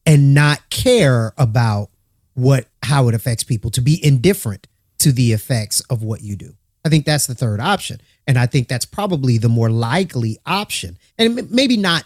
and not care about what how it affects people to be indifferent to the effects of what you do i think that's the third option and i think that's probably the more likely option. And maybe not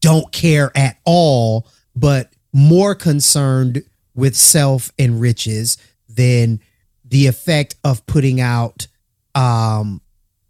don't care at all but more concerned with self and riches than the effect of putting out um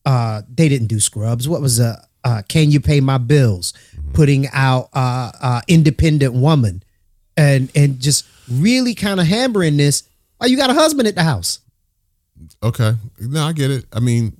uh they didn't do scrubs. What was uh, uh can you pay my bills? Putting out uh uh independent woman. And and just really kind of hammering this oh you got a husband at the house? Okay. No, I get it. I mean,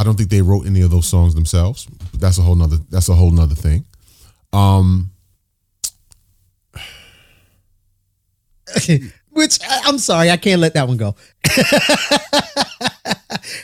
I don't think they wrote any of those songs themselves. That's a whole nother that's a whole nother thing. Um which I- i'm sorry i can't let that one go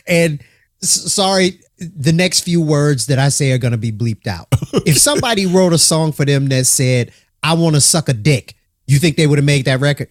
and sorry the next few words that i say are going to be bleeped out if somebody wrote a song for them that said i want to suck a dick you think they would have made that record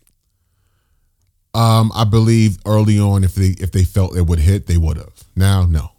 um I believe early on if they if they felt it would hit, they would have. Now, no.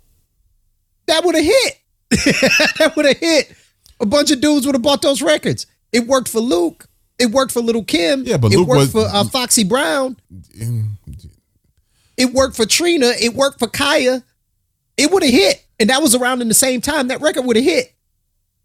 That would have hit. that would have hit. A bunch of dudes would have bought those records. It worked for Luke. It worked for Lil Kim. Yeah, but it Luke worked was- for uh, Foxy Brown. It worked for Trina. It worked for Khia. It would have hit, and that was around in the same time. That record would have hit.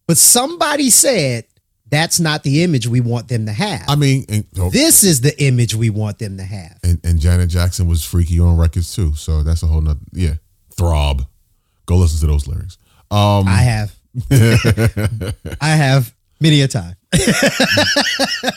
But somebody said that's not the image we want them to have. I mean, and, oh, this is the image we want them to have. and, and Janet Jackson was freaky on records too. So that's a whole nother yeah. Throb. Go listen to those lyrics. Um I have. I have many a time.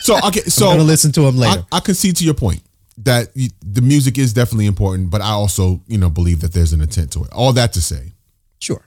so okay, so I'm gonna listen to them later. I, I concede to your point that you, the music is definitely important, but I also, you know, believe that there's an intent to it. All that to say, sure.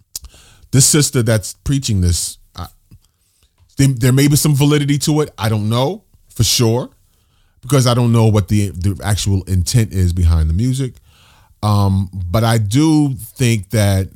this sister that's preaching this, I, there, there may be some validity to it. I don't know for sure because I don't know what the the actual intent is behind the music. Um, but I do think that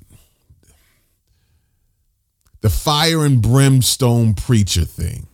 the fire and brimstone preacher thing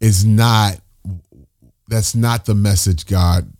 is not that's not the message God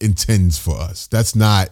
intends for us. That's not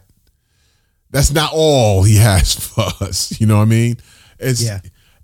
that's not all he has for us. You know what I mean? It's Yeah.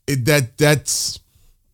it, that that's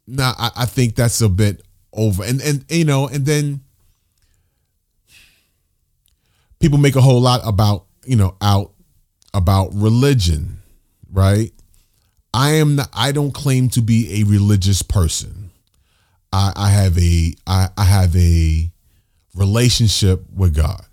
nah, I, I think that's a bit over. And and you know, and then people make a whole lot about, you know, out about religion, right? I am not, I don't claim to be a religious person. I, I have a I, I have a relationship with God.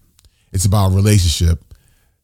It's about relationship,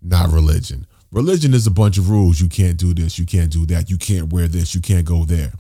not religion. Religion is a bunch of rules. You can't do this, you can't do that, you can't wear this, you can't go there.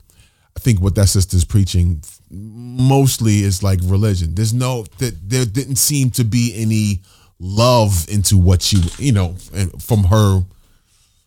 I think what that sister's preaching mostly is like religion. There's no that there didn't seem to be any love into what she, you know, from her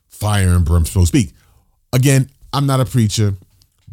fire and brimstone speak. Again, I'm not a preacher,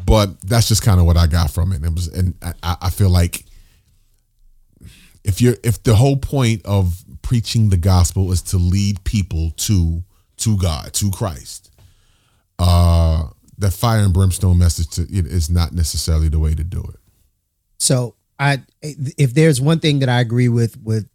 but that's just kind of what I got from it. It was, and I, I feel like if you're if the whole point of preaching the gospel is to lead people to to God, to Christ, uh, that fire and brimstone message to it is not necessarily the way to do it. So I, if there's one thing that I agree with, with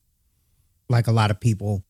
like a lot of people,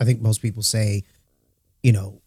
I think most people say, you know,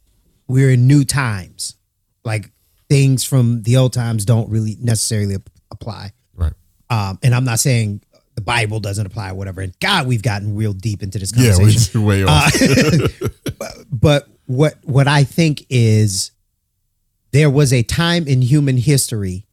we're in new times. Like things from the old times don't really necessarily apply. Right. Um, and I'm not saying the Bible doesn't apply or whatever. And God, we've gotten real deep into this conversation. Yeah, we're way off. but what what I think is there was a time in human history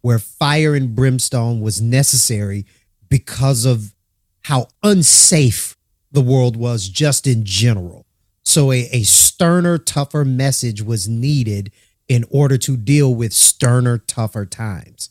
where fire and brimstone was necessary because of how unsafe the world was just in general. So a, a sterner, tougher message was needed in order to deal with sterner, tougher times.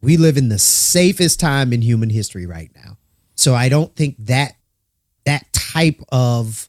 We live in the safest time in human history right now. So I don't think that that type of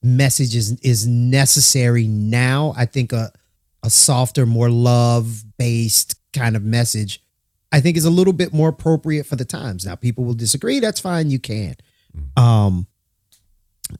message is is necessary now. I think a a softer, more love based kind of message, I think is a little bit more appropriate for the times. Now, people will disagree. That's fine. You can. Um,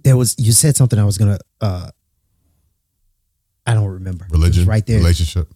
there was you said something I was gonna. uh I don't remember. Religion, right there. relationship.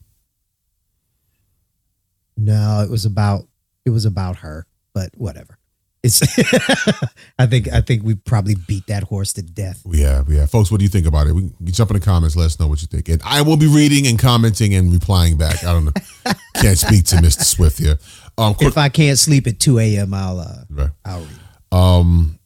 No, it was about it was about her, but whatever. It's I think I think we probably beat that horse to death. We have, we have. Folks, what do you think about it? We can jump in the comments, let us know what you think. And I will be reading and commenting and replying back. I don't know. Can't speak to Mr. Swift here. Um, quick, If I can't sleep at 2 a.m., I'll uh right. I'll read. Um,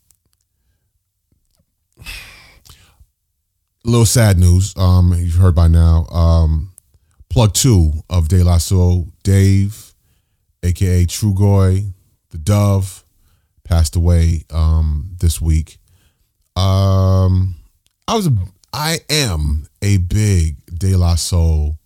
a little sad news. Um, you've heard by now. Um, plug two of De La Soul, Dave, aka Trugoy, the Dove, passed away um this week. Um, I was a, I am a big De La Soul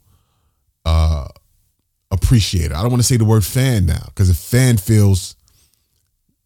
uh appreciator. I don't want to say the word fan now because a fan feels,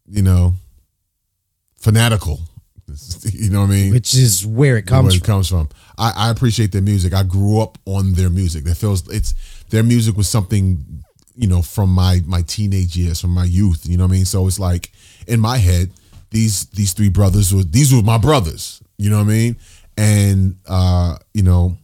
you know, fanatical. You know what I mean? Which is where it comes where it from. comes from. I, I appreciate their music. I grew up on their music. That feels it's their music was something, you know, from my my teenage years, from my youth. You know what I mean? So it's like in my head, these these three brothers were these were my brothers. You know what I mean? And uh, you know,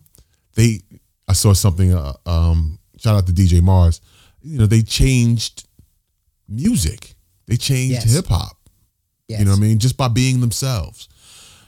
they I saw something. Uh, um, shout out to DJ Mars. You know, they changed music. They changed Yes. hip hop. Yes. You know what I mean? Just by being themselves.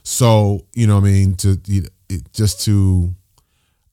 So you know what I mean to you know, it, just to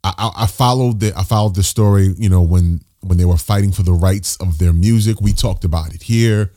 I, I I followed the I followed the story. You know when when they were fighting for the rights of their music. We talked about it here.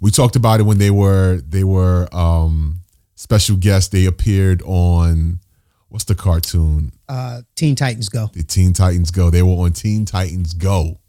We talked about it when they were they were um special guests. They appeared on what's the cartoon? Uh Teen Titans Go. the Teen Titans Go. They were on Teen Titans Go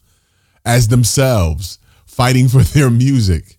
as themselves fighting for their music,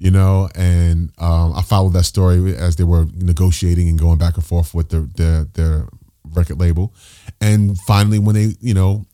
you know. And um, I followed that story as they were negotiating and going back and forth with their their, their record label, and finally when they, you know,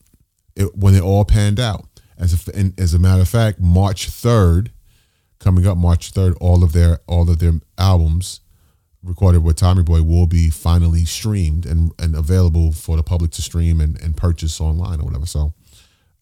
it, when it all panned out. As a, as a matter of fact, March third, coming up March third, all of their all of their albums recorded with Tommy Boy will be finally streamed and, and available for the public to stream and, and purchase online or whatever. So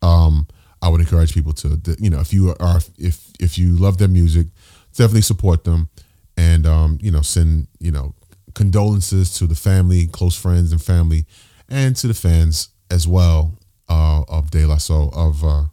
um, I would encourage people to, you know, if you are, if, if you love their music, definitely support them and, um, you know, send, you know, condolences to the family, close friends and family and to the fans as well uh, of De La Soul, of uh,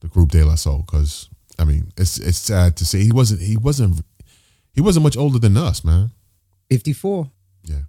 the group De La Soul. Cause I mean, it's, it's sad to see he wasn't, he wasn't, he wasn't much older than us, man. 54. Yeah.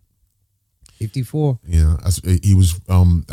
54. Yeah, know, he was um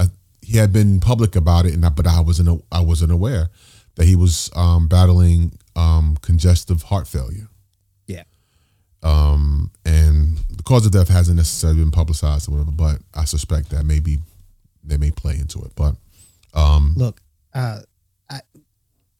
he had been public about it, and I, but I wasn't I wasn't aware that he was um battling um congestive heart failure. Yeah. Um, and the cause of death hasn't necessarily been publicized or whatever, but I suspect that maybe they may play into it. But um, Look, uh I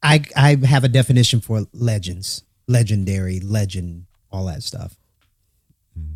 I I have a definition for legends. Legendary, legend, all that stuff.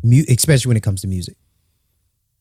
Mu- especially when it comes to music.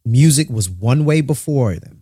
Music was one way before them,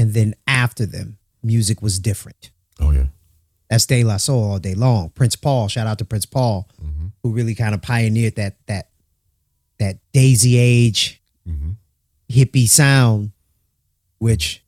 and then after them, music was different. Oh yeah. That's De La Soul all day long. Prince Paul, shout out to Prince Paul, who really kind of pioneered that that that Daisy Age hippie sound, which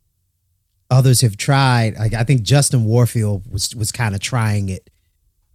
others have tried. Like I think Justin Warfield was was kind of trying it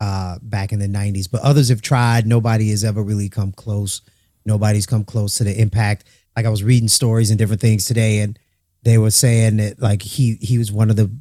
uh, back in the '90s, but others have tried. Nobody has ever really come close. Nobody's come close to the impact. Like I was reading stories and different things today, and they were saying that like he he was one of the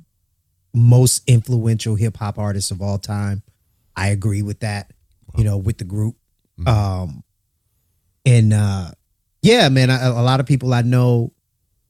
most influential hip hop artists of all time. I agree with that. You know, with the group. Um, and uh, yeah, man, a, a lot of people I know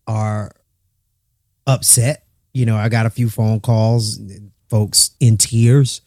are upset. You know, I got a few phone calls, folks in tears.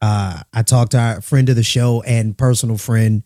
Uh, I talked to our friend of the show and personal friend,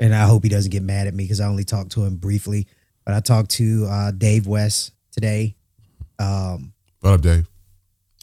and I hope he doesn't get mad at me because I only talked to him briefly. But I talked to uh, Dave West today. Um, What up, Dave?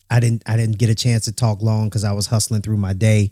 I didn't I didn't get a chance to talk long because I was hustling through my day,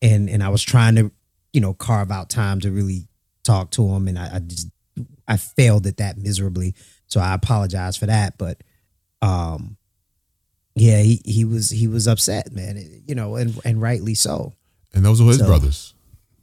and and I was trying to you know carve out time to really talk to him, and I, I just I failed at that miserably. So I apologize for that, but um, yeah, he he was he was upset, man. You know, and and rightly so. And those were his So- brothers.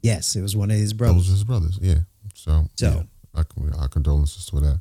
Yes, it was one of his brothers. Those were his brothers. Yeah. So, So- yeah, I, con- our condolences to that.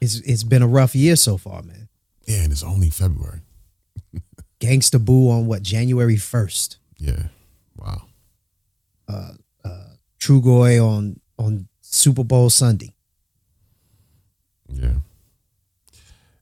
It's it's been a rough year so far, man. Yeah, and it's only February. Gangsta Boo on what January first. Yeah. Wow. Uh, uh, Trugoy on on Super Bowl Sunday. Yeah.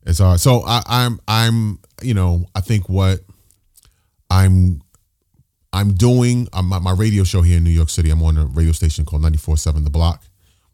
It's hard. So I, I'm I'm you know, I think what I'm I'm doing I'm my, my radio show here in New York City. I'm on a radio station called 94.7 The Block.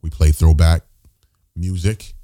We play throwback music.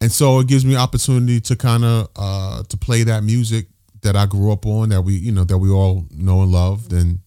And so it gives me opportunity to kind of uh to play that music that I grew up on that we, you know, that we all know and loved and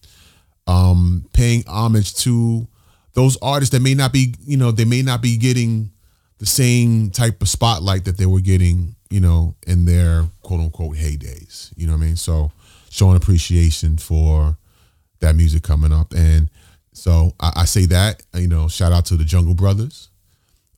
um paying homage to those artists that may not be, you know, they may not be getting the same type of spotlight that they were getting, you know, in their quote unquote heydays. You know what I mean? So showing appreciation for that music coming up. And so I, I say that, you know, shout out to the Jungle Brothers.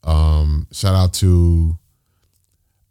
Um, shout out to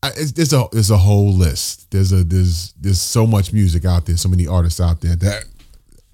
I, it's, there's a there's a whole list. There's a there's there's so much music out there, so many artists out there that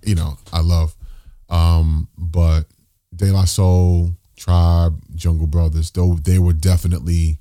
you know I love. Um, but De La Soul, Tribe, Jungle Brothers, though they were definitely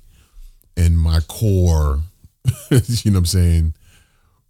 in my core. you know what I'm saying?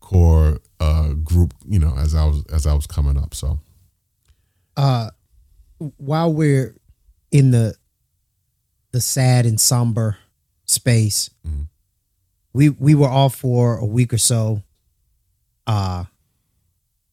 Core uh group. You know, as I was as I was coming up. So uh while we're in the the sad and somber space we we were off for a week or so uh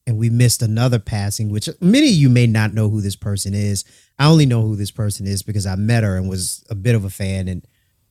and we missed another passing which many of you may not know who this person is. I only know who this person is because i met her and was a bit of a fan and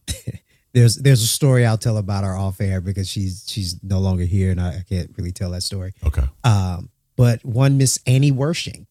there's there's a story i'll tell about her off air because she's she's no longer here and i, I can't really tell that story. Okay, um, but one Miss Annie Wersching,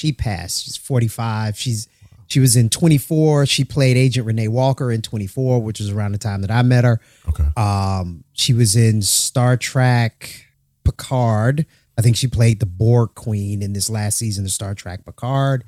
she passed. She's 45. She's she was in 24. She played Agent Renee Walker in 24, which was around the time that I met her. okay, Um, she was in Star Trek Picard. I think she played the Borg Queen in this last season of Star Trek Picard.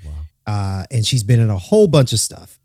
Uh, and she's been in a whole bunch of stuff.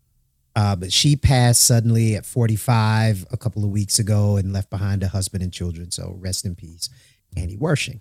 Uh, but she passed suddenly at 45 a couple of weeks ago and left behind a husband and children. So rest in peace, Annie Wersching.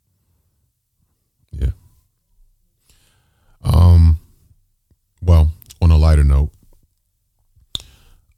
yeah. Um. Well, on a lighter note,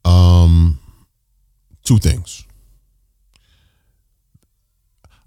um, two things.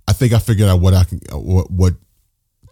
I think I figured out what I can what what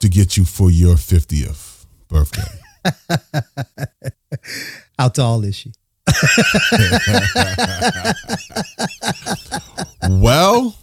to get you for your fiftieth birthday. How tall is she? well,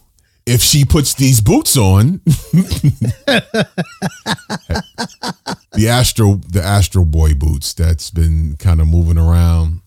if she puts these boots on, the Astro the Astro Boy boots that's been kind of moving around.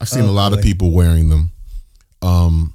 I've seen Oh, a lot boy. of people wearing them, um,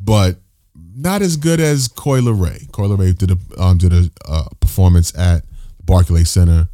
but not as good as Coi Leray. Coi Leray did a um, did a uh, performance at the Barclays Center,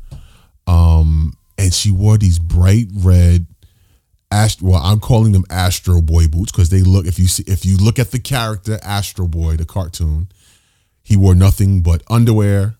um, and she wore these bright red. Ast- well, I'm calling them Astro Boy boots because they look. If you see, if you look at the character Astro Boy, the cartoon, he wore nothing but underwear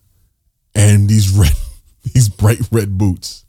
and these red these bright red boots.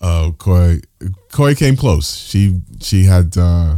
Uh, Coi, Coi came close. She she had uh,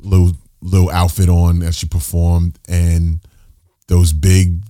little little outfit on as she performed, and those big,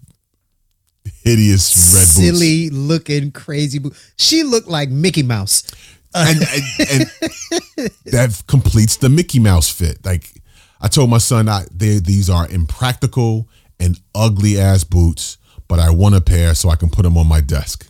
hideous red boots. Silly looking crazy boot. She looked like Mickey Mouse. and, and, and that completes the Mickey Mouse fit. Like I told my son, I they, these are impractical and ugly ass boots, but I want a pair so I can put them on my desk.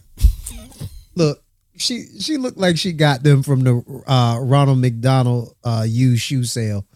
Look, she she looked like she got them from the uh, Ronald McDonald uh, used shoe sale.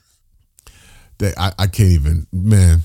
They, I, I can't even, man.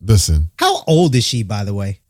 Listen, How old is she, by the way?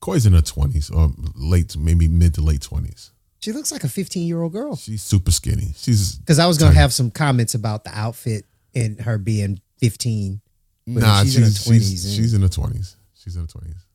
Coi's in her twenties or late, maybe mid to late twenties. She looks like a 15 year old girl. She's super skinny. She's Because I was gonna have some comments about the outfit and her being 15. But nah, she's she's in her she's, 20s, she's, and- in her twenties. She's in her twenties.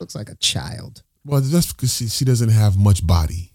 Looks like a child. Well, that's because she, she doesn't have much body.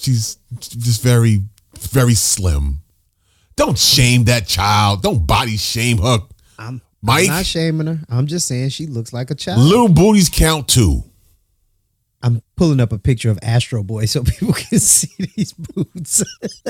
She's just very, very slim. Don't shame that child. Don't body shame her. I'm, Mike? I'm not shaming her. I'm just saying she looks like a child. Little booties count too. I'm pulling up a picture of Astro Boy so people can see these boots.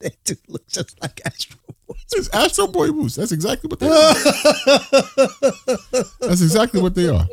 they do look just like Astro Boy. It's Astro Boy boots. That's exactly what they are. That's exactly what they are.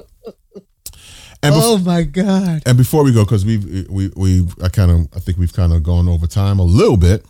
And, bef- Oh my God. and before we go, because we've we we I kind of I think we've kind of gone over time a little bit.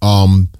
Um,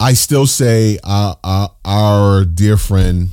I still say uh, uh, our dear friend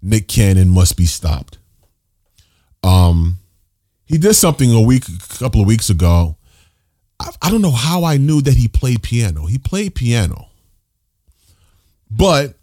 Nick Cannon must be stopped. Um, he did something a week, a couple of weeks ago. I, I don't know how I knew that he played piano. He played piano, but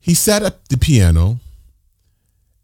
he sat at the piano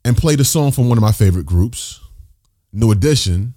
and played a song from one of my favorite groups, New Edition,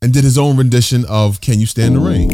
and did his own rendition of "Can You Stand the Rain."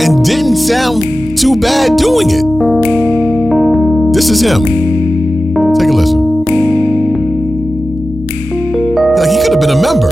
And didn't sound too bad doing it. This is him. Take a listen. Like he could have been a member.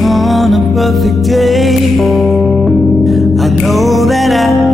on a perfect day. I know that I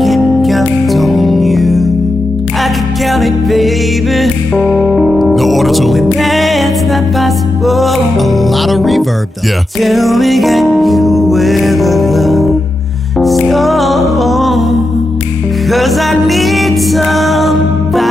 can count it, baby. No auto tune. That's not A lot of reverb though. Yeah. Tell me, can you weather the storm? Cause I need somebody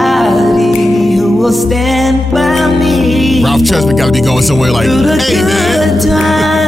who will stand by me. Ralph Tresvant got to be going somewhere like, Through hey man.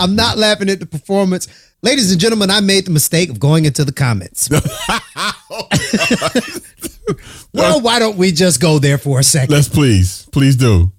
I'm not laughing at the performance. Ladies and gentlemen, I made the mistake of going into the comments. well, why don't we just go there for a second? Let's please, please do.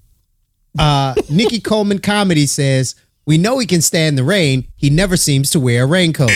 Uh, Nikki Coleman Comedy says, We know he can stand the rain. He never seems to wear a raincoat.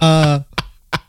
uh,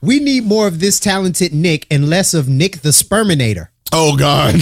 we need more of this talented Nick and less of Nick the Sperminator. Oh God.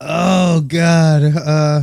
Oh God. Uh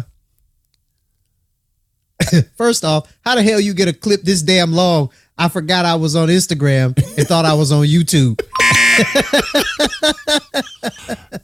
First off, how the hell you get a clip this damn long? I forgot I was on Instagram and thought I was on YouTube.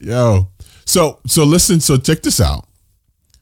Yo. So so listen. So check this out.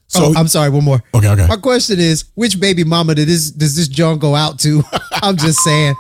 So oh, I'm sorry, one more. okay okay. My question is, which baby mama did this does this John go out to? I'm just saying.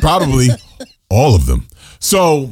Probably all of them. So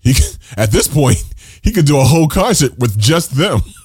he at this point he could do a whole concert with just them.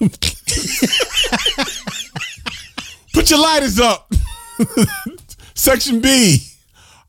Put your lighters up. Section B.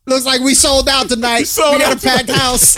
Looks like we sold out tonight. sold we got a packed tonight. house.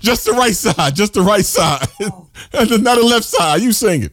Just the right side, just the right side, and then not the left side. You sing it.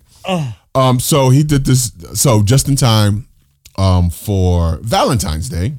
Um. So he did this. So just in time, um, for Valentine's Day.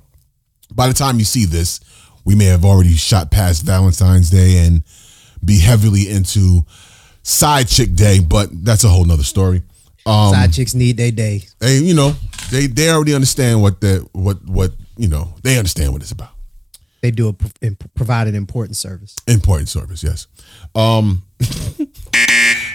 By the time you see this, we may have already shot past Valentine's Day and be heavily into side chick day, but that's a whole nother story. Um, Side chicks need their day. they, you know, they they already understand what the what what you know. They understand what it's about. They do a provide an important service. Important service, yes. Um,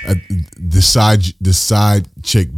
uh, the side the side chick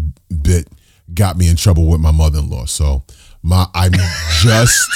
bit got me in trouble with my mother in law. So my I'm just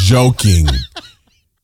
joking.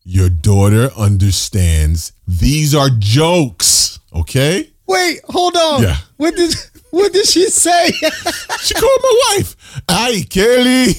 Your daughter understands these are jokes. Okay, Wait, hold on. Yeah. What did what did she say? she called my wife. Hi, Kelly.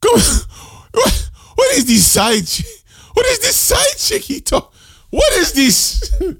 Come. What, what is this side? Chick? What is this side chick he talk? What is this?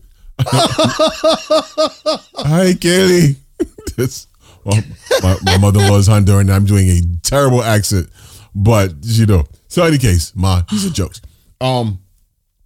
Hi, Kelly. That's, well, my, my mother-in-law is Honduran. and I'm doing a terrible accent, but you know. So, in any case, ma, these are jokes. Um,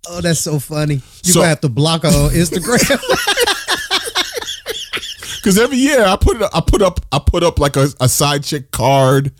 oh, that's so funny. You're So- gonna have to block her on Instagram. because every year I put it, I put up, I put up like a, a side chick card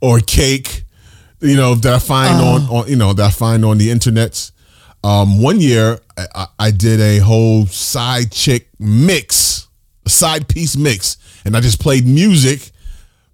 or cake, you know, that I find on, on, you know, that I find on the internets. Um, one year I, I- I did a whole side chick mix, a side piece mix, and I just played music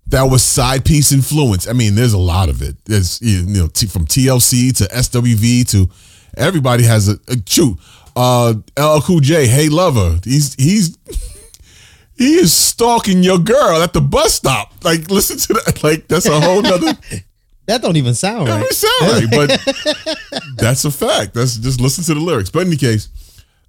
that was side piece influence. I mean, there's a lot of it. There's you know t- from TLC to SWV to everybody has a, a shoot. Uh, LL Cool J, Hey Lover, he's he's he is stalking your girl at the bus stop. Like, listen to that. Like, that's a whole nother. that don't even sound right. don't sound right, but that's a fact. That's just listen to the lyrics. But in any case,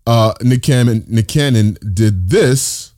uh, Nick Cannon, Nick Cannon did this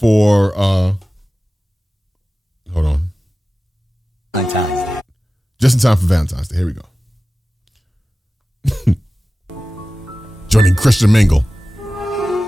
for. uh Hold on, Valentine's Day. just in time for Valentine's Day. Here we go. Joining Christian Mingle.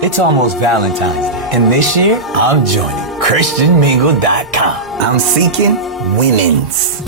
It's almost Valentine's Day, and this year I'm joining ChristianMingle.com. I'm seeking women's.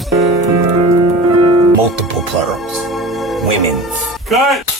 Multiple plurals. Women's. Cut.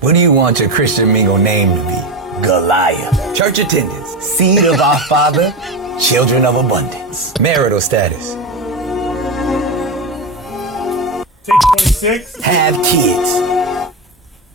What do you want your Christian Mingle name to be? Goliath. Church attendance. Seed of our Father. Children of abundance. Marital status. Take 26. Have kids.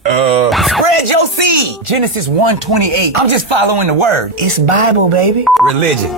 Uh, spread your seed. Genesis 1:28. I'm just following the word. It's Bible, baby. Religion.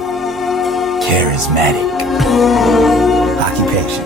Charismatic. Occupation.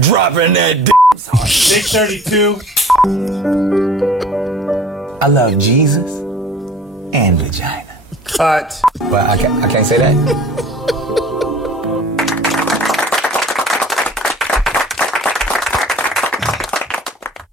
Dropping that d- 632. I love Jesus and vagina. Cut. But I can't, I can't say that.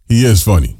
He is funny.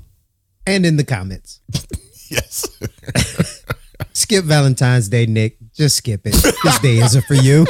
And in the comments. Yes. Skip Valentine's Day, Nick. Just skip it. This day isn't for you.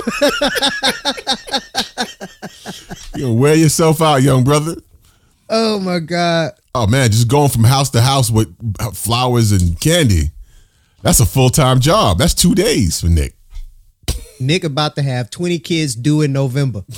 you know, wear yourself out, young brother. Oh my God. Oh man, just going from house to house with uh, flowers and candy. That's a full time job. That's two days for Nick. Nick about to have 20 kids due in November.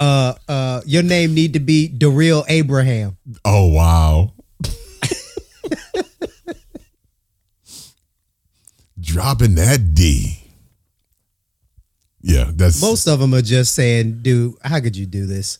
uh uh your name need to be real Abraham. Oh wow. Dropping that D. Yeah, that's Most of them are just saying, dude, how could you do this?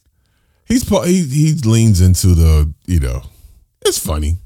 he's he he leans into the you know it's funny.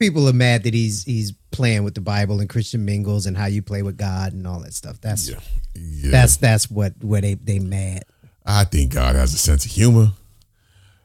People are mad that he's he's playing with the Bible and Christian mingles and how you play with God and all that stuff. That's Yeah, yeah. that's that's what what they they mad. I think God has a sense of humor.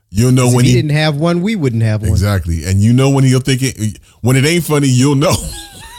You'll know If when he, he, didn't have one, we wouldn't have one. exactly, and you know when he'll think it when it ain't funny. You'll know.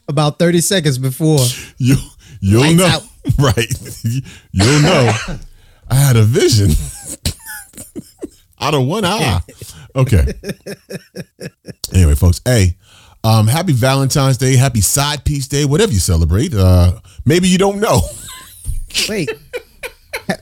About 30 seconds before. You you'll Lights know out. right. You'll know. I had a vision out of one eye. Okay. Anyway, folks. Hey, um, happy Valentine's Day, happy Side Piece Day, whatever you celebrate. Uh, maybe you don't know. Wait.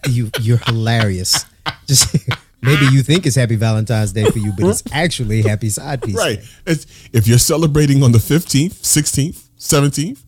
you you're hilarious. Just maybe you think it's happy Valentine's Day for you, but it's actually happy side piece. Right. If you're celebrating on the 15th, 16th, 17th,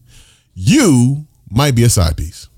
you might be a side piece.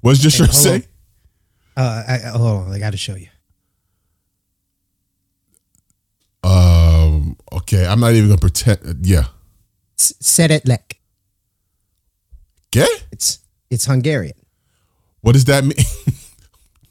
What does your shirt hold on. say? Uh, I- hold on, I got to show you. Um, okay, I'm not even gonna pretend. Yeah, S- Szeretlek. Okay? It's it's Hungarian. What does that mean?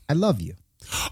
I love you.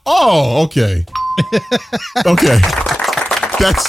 Oh, okay. okay. That's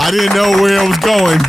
I didn't know where it was going.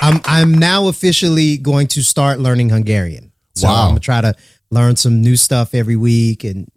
I'm I'm now officially going to start learning Hungarian. So Wow. I'm gonna try to learn some new stuff every week and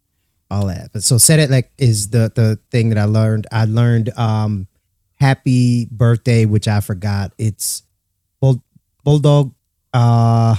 all that. But so Szeretlek is the the thing that I learned. I learned um happy birthday, which I forgot. It's bull, bulldog. Uh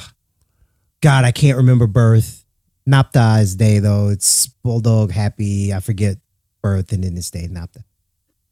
God, I can't remember birth. Napta is day though. It's bulldog happy. I forget birth and then it's day Napta.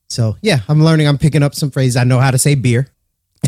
So yeah, I'm learning. I'm picking up some phrases. I know how to say beer.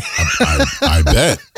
I, I bet.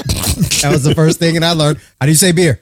That was the first thing that I learned. How do you say beer?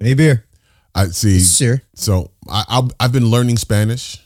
Hey, beer. I see. Sure. So I, I've, I've been learning Spanish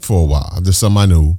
for a while. There's some I knew,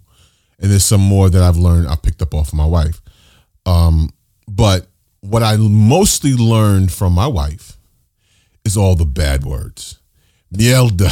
and there's some more that I've learned. I picked up off of my wife. Um, but what I mostly learned from my wife is all the bad words. Mierda.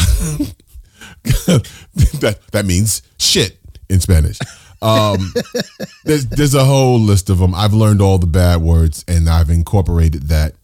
that that means shit in Spanish. Um, there's there's a whole list of them. I've learned all the bad words, and I've incorporated that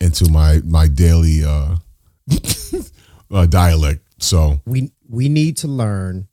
into my my daily uh, uh, dialect. So We we need to learn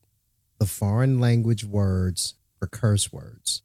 the foreign language words for curse words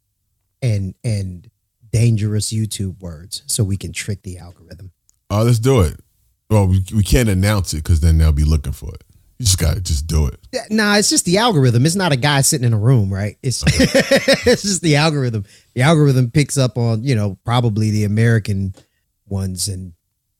and and dangerous YouTube words so we can trick the algorithm. uh, let's do it. Well, we, we can't announce it because then they'll be looking for it. You just gotta just do it. Nah, it's just the algorithm. It's not a guy sitting in a room, right? It's it's just the algorithm. The algorithm picks up on, you know, probably the American ones and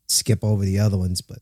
skip over the other ones. But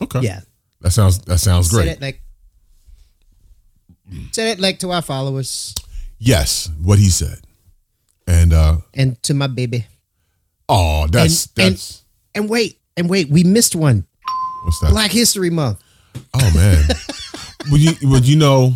Okay. yeah. That sounds that sounds great. it like say it like to our followers Yes, what he said. And uh and to my baby. oh, that's And- and- that's And wait, and wait, we missed one. what's that? Black History Month. Oh man. well, you well, you know,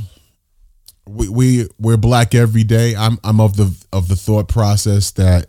we we we're black every day. I'm I'm of the of the thought process that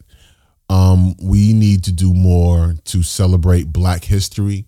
um we need to do more to celebrate black history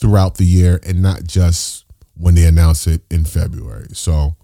throughout the year and not just when they announce it in February. So,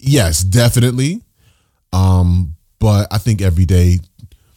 yes, definitely. Um but I think every day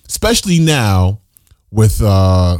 especially now with uh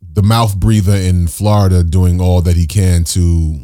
the mouth breather in Florida doing all that he can to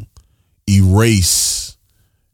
erase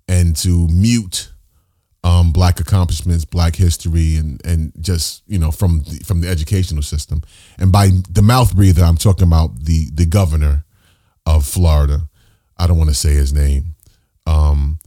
and to mute um, black accomplishments, black history, and and just you know from the, from the educational system. And by the mouth breather, I'm talking about the the governor of Florida. I don't want to say his name. Um,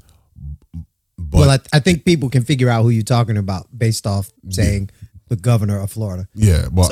but well, I, I think people can figure out who you're talking about based off saying the governor of Florida. Yeah, well,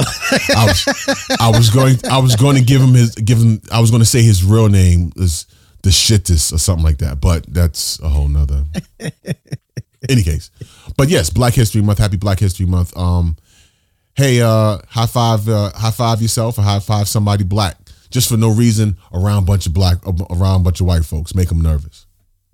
I was, I was going, I was going to give him his, give him, I was going to say his real name is the shittest or something like that, but that's a whole nother. Any case, but yes, Black History Month, Happy Black History Month. Um, hey, uh, high five, uh, high five yourself, or high five somebody black, just for no reason around a bunch of black, around a bunch of white folks, make them nervous.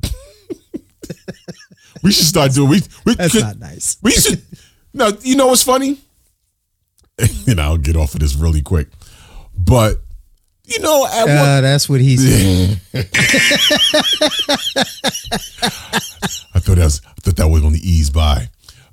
we should start doing. We, we That's could- not nice. we should. No, you know what's funny? and I'll get off of this really quick. But you know, at one, Uh, that's what he said. I thought that was I thought that was going to ease by.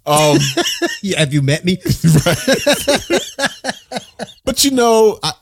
Um, Yeah, Have you met me? but you know, I,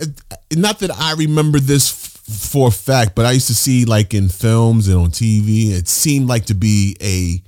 not that I remember this f- for a fact, but I used to see like in films and on TV, it seemed like to be a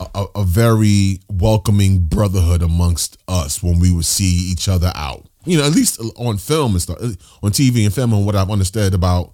a, a very welcoming brotherhood amongst us when we would see each other out. You know, at least on film and stuff, on TV and film, and what I've understood about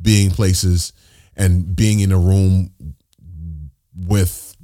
being places and being in a room with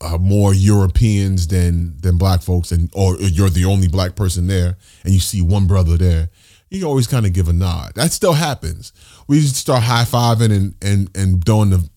uh, more Europeans than than black folks, and or you're the only black person there, and you see one brother there, you always kind of give a nod. That still happens. We start high fiving and and and doing the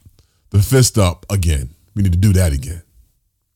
the fist up again. We need to do that again.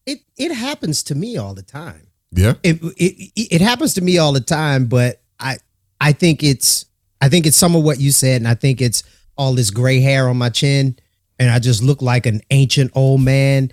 It it happens to me all the time. Yeah. It, it it happens to me all the time, but I I think it's I think it's some of what you said, and I think it's all this gray hair on my chin, and I just look like an ancient old man.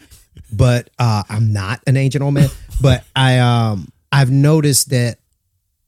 But uh, I'm not an ancient old man. But I um I've noticed that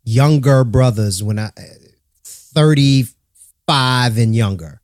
younger brothers when I 35 and younger,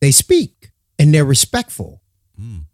they speak and they're respectful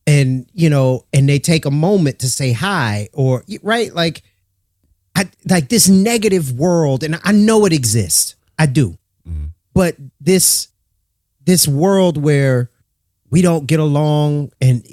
and you know and they take a moment to say hi or right like I like this negative world, and I know it exists. I do, mm-hmm. but this this world where we don't get along, and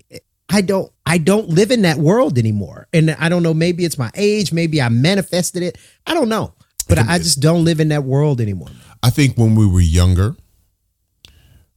I don't I don't live in that world anymore. And I don't know. Maybe it's my age. Maybe I manifested it. I don't know, but I, I just don't live in that world anymore. I think when we were younger,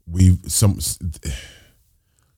we some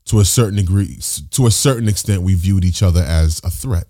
to a certain degree, to a certain extent, we viewed each other as a threat.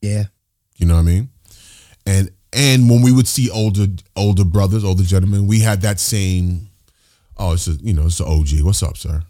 Yeah, You know what I mean? And and when we would see older older brothers, older gentlemen, we had that same, oh, it's a you know it's an OG. What's up, sir?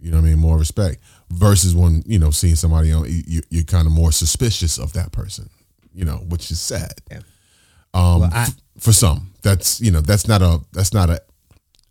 You know what I mean? More respect versus when you know seeing somebody on, you, you're kind of more suspicious of that person. You know, which is sad. Yeah. Um, Well, I- for some, that's you know that's not a that's not a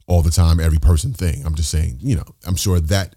all the time every person thing. I'm just saying, you know, I'm sure that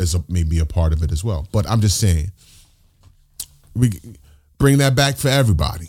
is a, maybe a part of it as well. But I'm just saying, we bring that back for everybody.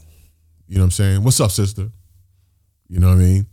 You know what I'm saying? What's up, sister? You know what I mean?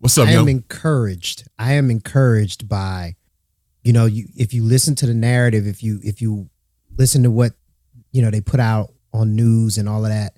What's up, I am encouraged. I am encouraged by, you know, you if you listen to the narrative, if you if you listen to what you know they put out on news and all of that,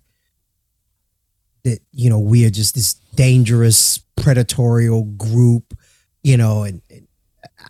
that you know we are just this dangerous predatorial group, you know, and, and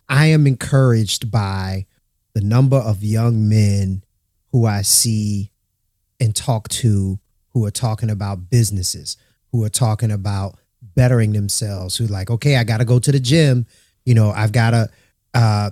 I am encouraged by the number of young men who I see and talk to who are talking about businesses, who are talking about bettering themselves, who like, okay, I got to go to the gym. You know, I've got to, uh,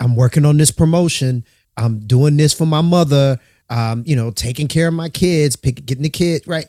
I'm working on this promotion. I'm doing this for my mother. Um, you know, taking care of my kids, pick, getting the kid right.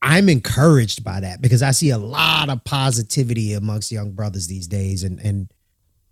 I'm encouraged by that because I see a lot of positivity amongst young brothers these days, and and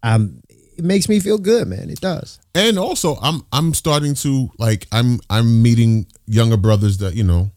um, it makes me feel good, man. It does. and also, I'm I'm starting to like I'm I'm meeting younger brothers that you know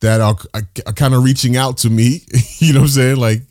that are, are, are kind of reaching out to me. you know what I'm saying? Like,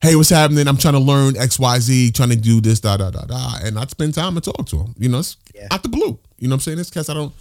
hey, what's happening? I'm trying to learn X Y Z, trying to do this, da da da da, and I spend time and talk to them. You know, it's out the blue. You know what I'm saying? It's because I don't,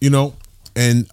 you know, and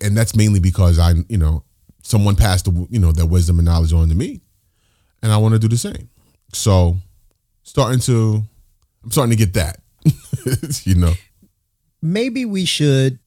and that's mainly because I, you know, someone passed the you know that wisdom and knowledge on to me, and I want to do the same. So, starting to, I'm starting to get that. you know, maybe we should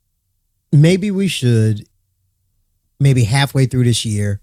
maybe we should maybe halfway through this year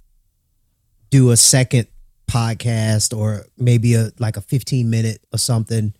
do a second podcast or maybe a like a 15 minute or something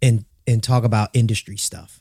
and and talk about industry stuff.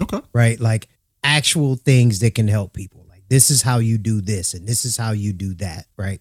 Okay. right? Like actual things that can help people. Like this is how you do this and this is how you do that right?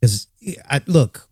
Because i look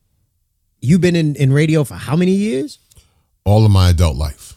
you've been in in radio for how many years all of my adult life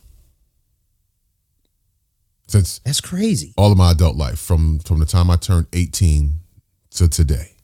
since that's crazy all of my adult life from from the time I turned 18 to today.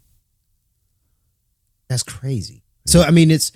That's crazy. So I mean, it's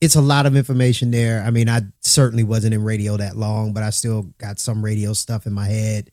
it's a lot of information there. I mean, I certainly wasn't in radio that long, but I still got some radio stuff in my head.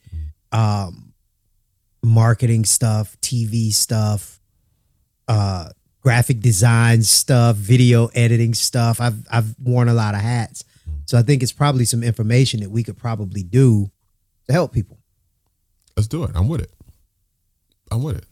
Um, marketing stuff, TV stuff, uh, graphic design stuff, video editing stuff. I've I've worn a lot of hats, so I think it's probably some information that we could probably do to help people. Let's do it. I'm with it. I'm with it.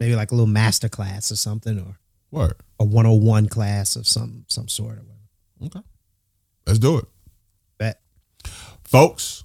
Maybe like a little master class or something, or what? a 101 class of some some sort of whatever. Okay. Let's do it. Bet. Folks,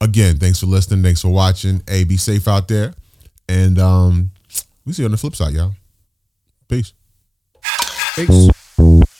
again, thanks for listening. Thanks for watching. Hey, be safe out there. And um, we see you on the flip side, y'all. Peace. Peace.